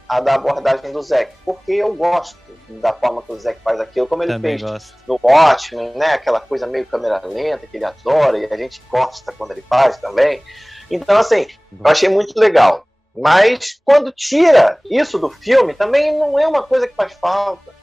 a da abordagem do Zack, porque eu gosto da forma que o Zack faz aquilo, como ele Também fez gosto. no Watchmen, né? Aquela coisa meio câmera lenta que ele adora e a gente gosta quando ele faz também. Então, assim, eu achei muito legal. Mas quando tira isso do filme, também não é uma coisa que faz falta.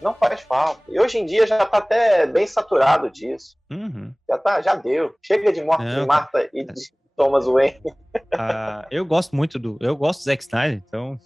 Não faz falta. E hoje em dia já está até bem saturado disso. Uhum. Já, tá, já deu. Chega de morte de Marta e de Thomas Wayne. Ah, eu gosto muito do. Eu gosto do Zack Snyder, então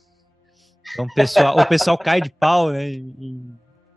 então o pessoal, o pessoal cai de pau, né? E,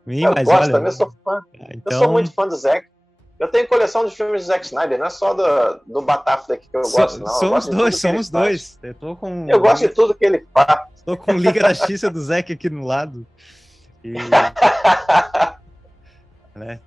e, eu gosto, olha, também eu sou fã. Então... Eu sou muito fã do Zack. Eu tenho coleção de filmes do Zack Snyder, não é só do, do Batafta que eu gosto, não. Somos dois, somos dois. Eu, tô com... eu gosto de tudo que ele faz. Tô com Liga da Justiça do Zack aqui no lado. E... né?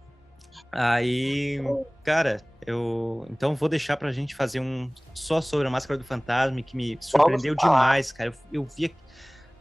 Aí, cara, eu então vou deixar pra gente fazer um só sobre a Máscara do Fantasma que me surpreendeu demais, cara. Eu, eu vi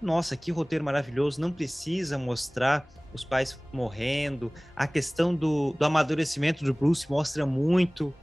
nossa, que roteiro maravilhoso, não precisa mostrar os pais morrendo. A questão do, do amadurecimento do Bruce mostra muito,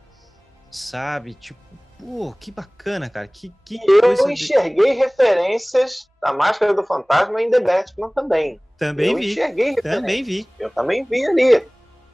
sabe? Tipo, Pô, que bacana, cara. Que, que eu enxerguei de... referências da Máscara do Fantasma em The Batman também. Também eu vi. Enxerguei também vi. Eu também vi ali.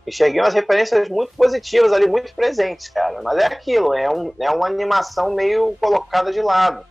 Enxerguei umas referências muito positivas ali, muito presentes, cara. Mas é aquilo, é, um, é uma animação meio colocada de lado.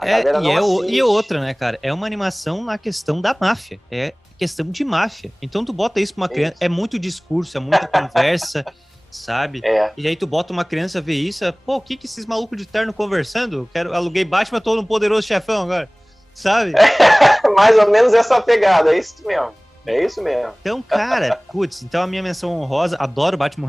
É, e, é o, e outra, né, cara? É uma animação na questão da máfia. É questão de máfia. Então tu bota isso pra uma criança, é muito discurso, é muita conversa sabe? É. E aí tu bota uma criança ver isso, pô, o que que esses malucos de terno conversando? Quero aluguei Batman, tô no poderoso chefão agora, sabe? É, mais ou menos essa pegada, é isso mesmo. É isso mesmo. Então, cara, putz, então a minha menção honrosa, adoro Batman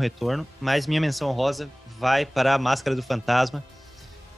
Retorno, mas minha menção honrosa vai para a Máscara do Fantasma.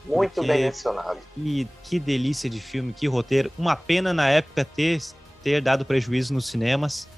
Muito porque... bem mencionado. E que delícia de filme, que roteiro. Uma pena na época ter, ter dado prejuízo nos cinemas.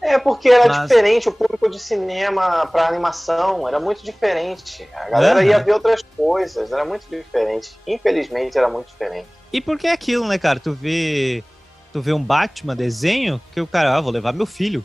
É, porque era Mas... diferente o público de cinema para animação, era muito diferente. A galera uhum. ia ver outras coisas, era muito diferente. Infelizmente era muito diferente. E porque é aquilo, né, cara? Tu vê, tu vê um Batman desenho que o cara, ah, vou levar meu filho.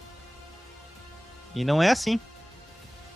E não é assim.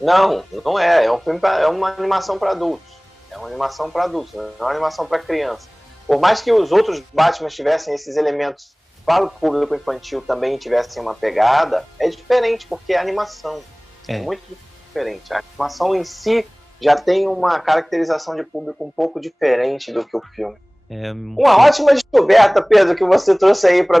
Não, não é. É um filme pra, é uma animação para adultos. É uma animação para adultos, não é uma animação para criança. Por mais que os outros Batman tivessem esses elementos para o público infantil também tivesse uma pegada, é diferente, porque é animação. É. é muito diferente. A animação em si já tem uma caracterização de público um pouco diferente do que o filme. É... Uma ótima descoberta, Pedro, que você trouxe aí para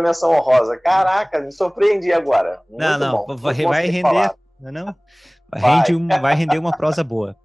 menção honrosa. Caraca, me surpreendi agora. Muito não, não, bom. vai, vai render, não, não? Vai, vai. Rende um, vai render uma prosa boa.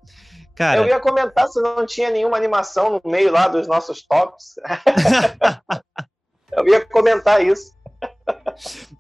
Cara, eu ia comentar se não tinha nenhuma animação no meio lá dos nossos tops. Eu ia comentar isso.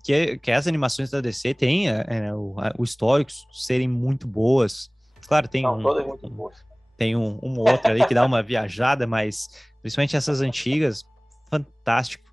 que, que as animações da DC têm é, é, o, o histórico serem muito boas. Claro, tem Não, um, todas muito boas. Tem um, um outro ali que dá uma viajada, mas principalmente essas antigas, fantástico.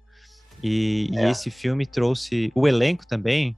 E, é. e, esse filme trouxe o elenco também,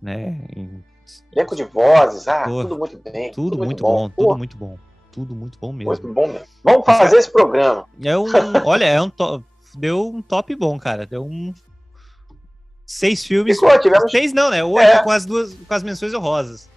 né? Em... Elenco de vozes, ah, Pô, tudo muito bem. Tudo, tudo muito, muito, bom, bom. tudo muito bom. Tudo muito bom mesmo. Muito bom mesmo. Vamos fazer esse programa. É um, olha, é um to deu um top bom, cara. Deu um. Seis filmes. Ficou, tivemos... Seis não, né? Oito é. com as duas com as menções honrosas.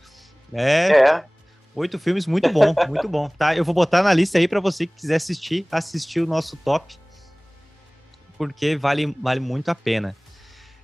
É. é. Oito filmes, muito bom, muito bom. Tá, eu vou botar na lista aí para você que quiser assistir, assistir o nosso top, porque vale, vale muito a pena.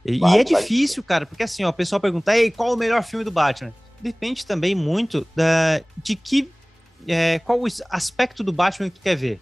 E, vale, e é difícil, vale. cara, porque assim, ó, o pessoal pergunta, Ei, qual o melhor filme do Batman? Depende também muito da, de que, é, qual o aspecto do Batman que tu quer ver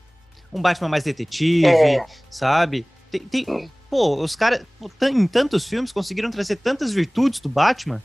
um Batman mais detetive, é. sabe? Tem, tem, pô, os caras em tantos filmes conseguiram trazer tantas virtudes do Batman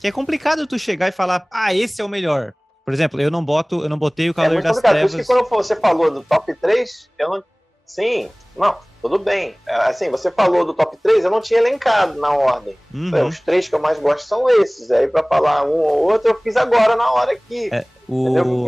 que é complicado tu chegar e falar, ah, esse é o melhor. Por exemplo, eu não boto, eu não botei o Cavaleiro é das Trevas. Por isso que quando você falou do top 3, eu não. Sim, não, tudo bem. É, assim, você falou do top 3, eu não tinha elencado na ordem. Uhum. Os três que eu mais gosto são esses. Aí, para falar um ou outro, eu fiz agora na hora aqui. É, o...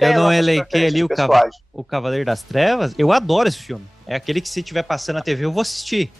Eu não elenquei ali o, Cav... o Cavaleiro das Trevas. Eu adoro esse filme. É aquele que se tiver passando na TV eu vou assistir.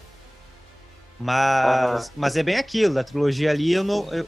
Mas, uhum. mas é bem aquilo, da trilogia ali eu não. Eu,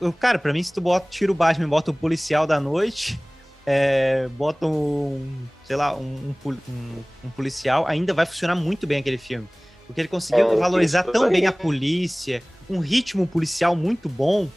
eu, cara, pra mim, se tu bota, tira o Batman e bota o policial da noite, é, bota um, sei lá, um, um, um, policial, ainda vai funcionar muito bem aquele filme. Porque ele conseguiu é, valorizar tão bem a polícia, um ritmo policial muito bom,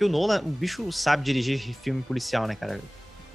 porque o Nolan, o bicho sabe dirigir filme policial, né, cara?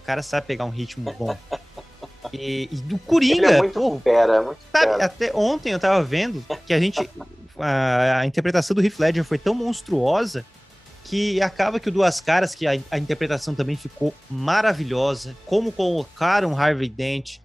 O cara sabe pegar um ritmo bom. E, e do Coringa, Ele é muito pô, fera, é muito sabe, até ontem eu tava vendo que a gente a, a, interpretação do Heath Ledger foi tão monstruosa que acaba que o Duas Caras, que a, a interpretação também ficou maravilhosa, como colocaram Harvey Dent,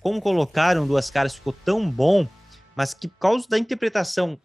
como colocaram Duas Caras ficou tão bom, mas que por causa da interpretação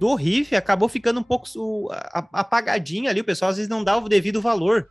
do riff acabou ficando um pouco apagadinho ali. O pessoal às vezes não dá o devido valor.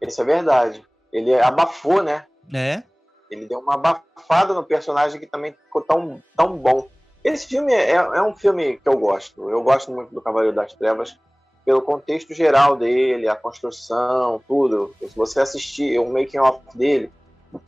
Isso é verdade. Ele abafou, né? É. Ele deu uma abafada no personagem que também ficou tão, tão bom. Esse filme é, é um filme que eu gosto. Eu gosto muito do Cavaleiro das Trevas pelo contexto geral dele, a construção, tudo. Se você assistir o making of dele,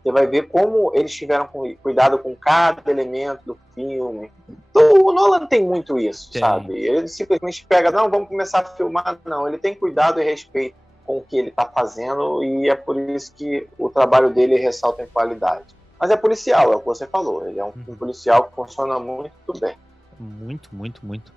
você vai ver como eles tiveram cuidado com cada elemento do filme. Então, o Nolan tem muito isso, sabe? Ele simplesmente pega, não, vamos começar a filmar. Não, ele tem cuidado e respeito com o que ele está fazendo e é por isso que o trabalho dele ressalta em qualidade. Mas é policial, é o que você falou. Ele é um, um uhum. policial que funciona muito bem. Muito, muito, muito.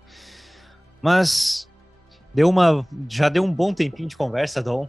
Mas deu uma, já deu um bom tempinho de conversa, Dom.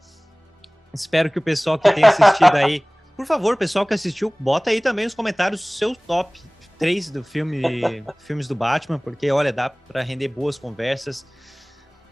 Espero que o pessoal que tem assistido aí por favor, pessoal que assistiu, bota aí também nos comentários o seu top 3 do filme, filmes do Batman, porque olha, dá para render boas conversas.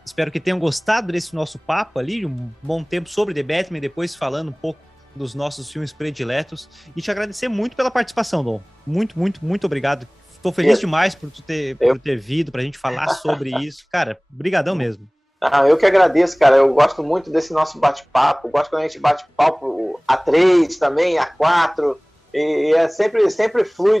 Espero que tenham gostado desse nosso papo ali, um bom tempo sobre The Batman, depois falando um pouco dos nossos filmes prediletos. E te agradecer muito pela participação, Dom. Muito, muito, muito obrigado. Estou feliz eu, demais por tu ter, eu... por ter vindo para a gente falar sobre isso. Cara, brigadão mesmo. Ah, eu que agradeço, cara. Eu gosto muito desse nosso bate-papo. Gosto quando a gente bate papo A3 também, A4. E é sempre, sempre flui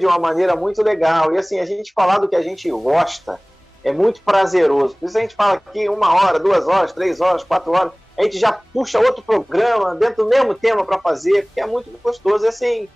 de uma maneira muito legal. E assim, a gente falar do que a gente gosta é muito prazeroso. Por isso a gente fala aqui uma hora, duas horas, três horas, quatro horas. A gente já puxa outro programa dentro do mesmo tema para fazer, porque é muito gostoso. E assim,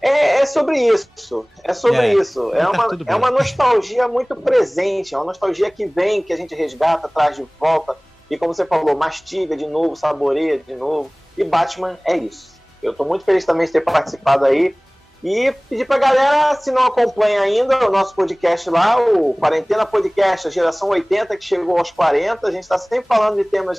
é, é, sobre isso. É sobre é, isso. É, tá uma, é uma nostalgia muito presente, é uma nostalgia que vem, que a gente resgata, traz de volta. E como você falou, mastiga de novo, saboreia de novo. E Batman é isso. Eu estou muito feliz também de ter participado aí. E pedir pra galera, se não acompanha ainda o nosso podcast lá, o Quarentena Podcast, a geração 80 que chegou aos 40, a gente está sempre falando de temas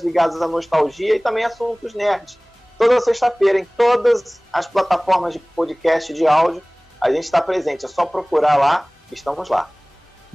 ligados à nostalgia e também assuntos nerds toda sexta-feira em todas as plataformas de podcast de áudio. A gente está presente, é só procurar lá, estamos lá.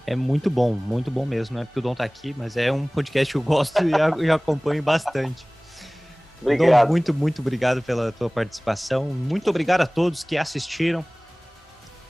É muito bom, muito bom mesmo, não é porque o Dom está aqui, mas é um podcast que eu gosto e, acompanho bastante. Obrigado. Dom, muito, muito obrigado pela tua participação. Muito obrigado a todos que assistiram.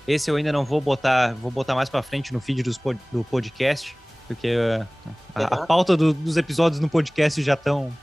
Esse eu ainda não vou botar, vou botar mais para frente no feed dos, do podcast, porque uh, a, a, pauta do, dos episódios no podcast já estão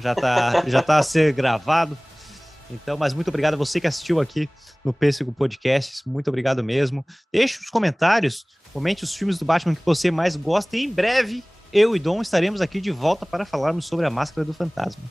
já tá, já tá a ser gravado. Então, mas muito obrigado a você que assistiu aqui no Pêssego Podcast. Muito obrigado mesmo. Deixe os comentários, comente os filmes do Batman que você mais gosta e em breve eu e Dom estaremos aqui de volta para falarmos sobre a Máscara do Fantasma.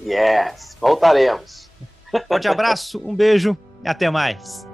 Yes, voltaremos. Forte abraço, um beijo e até mais.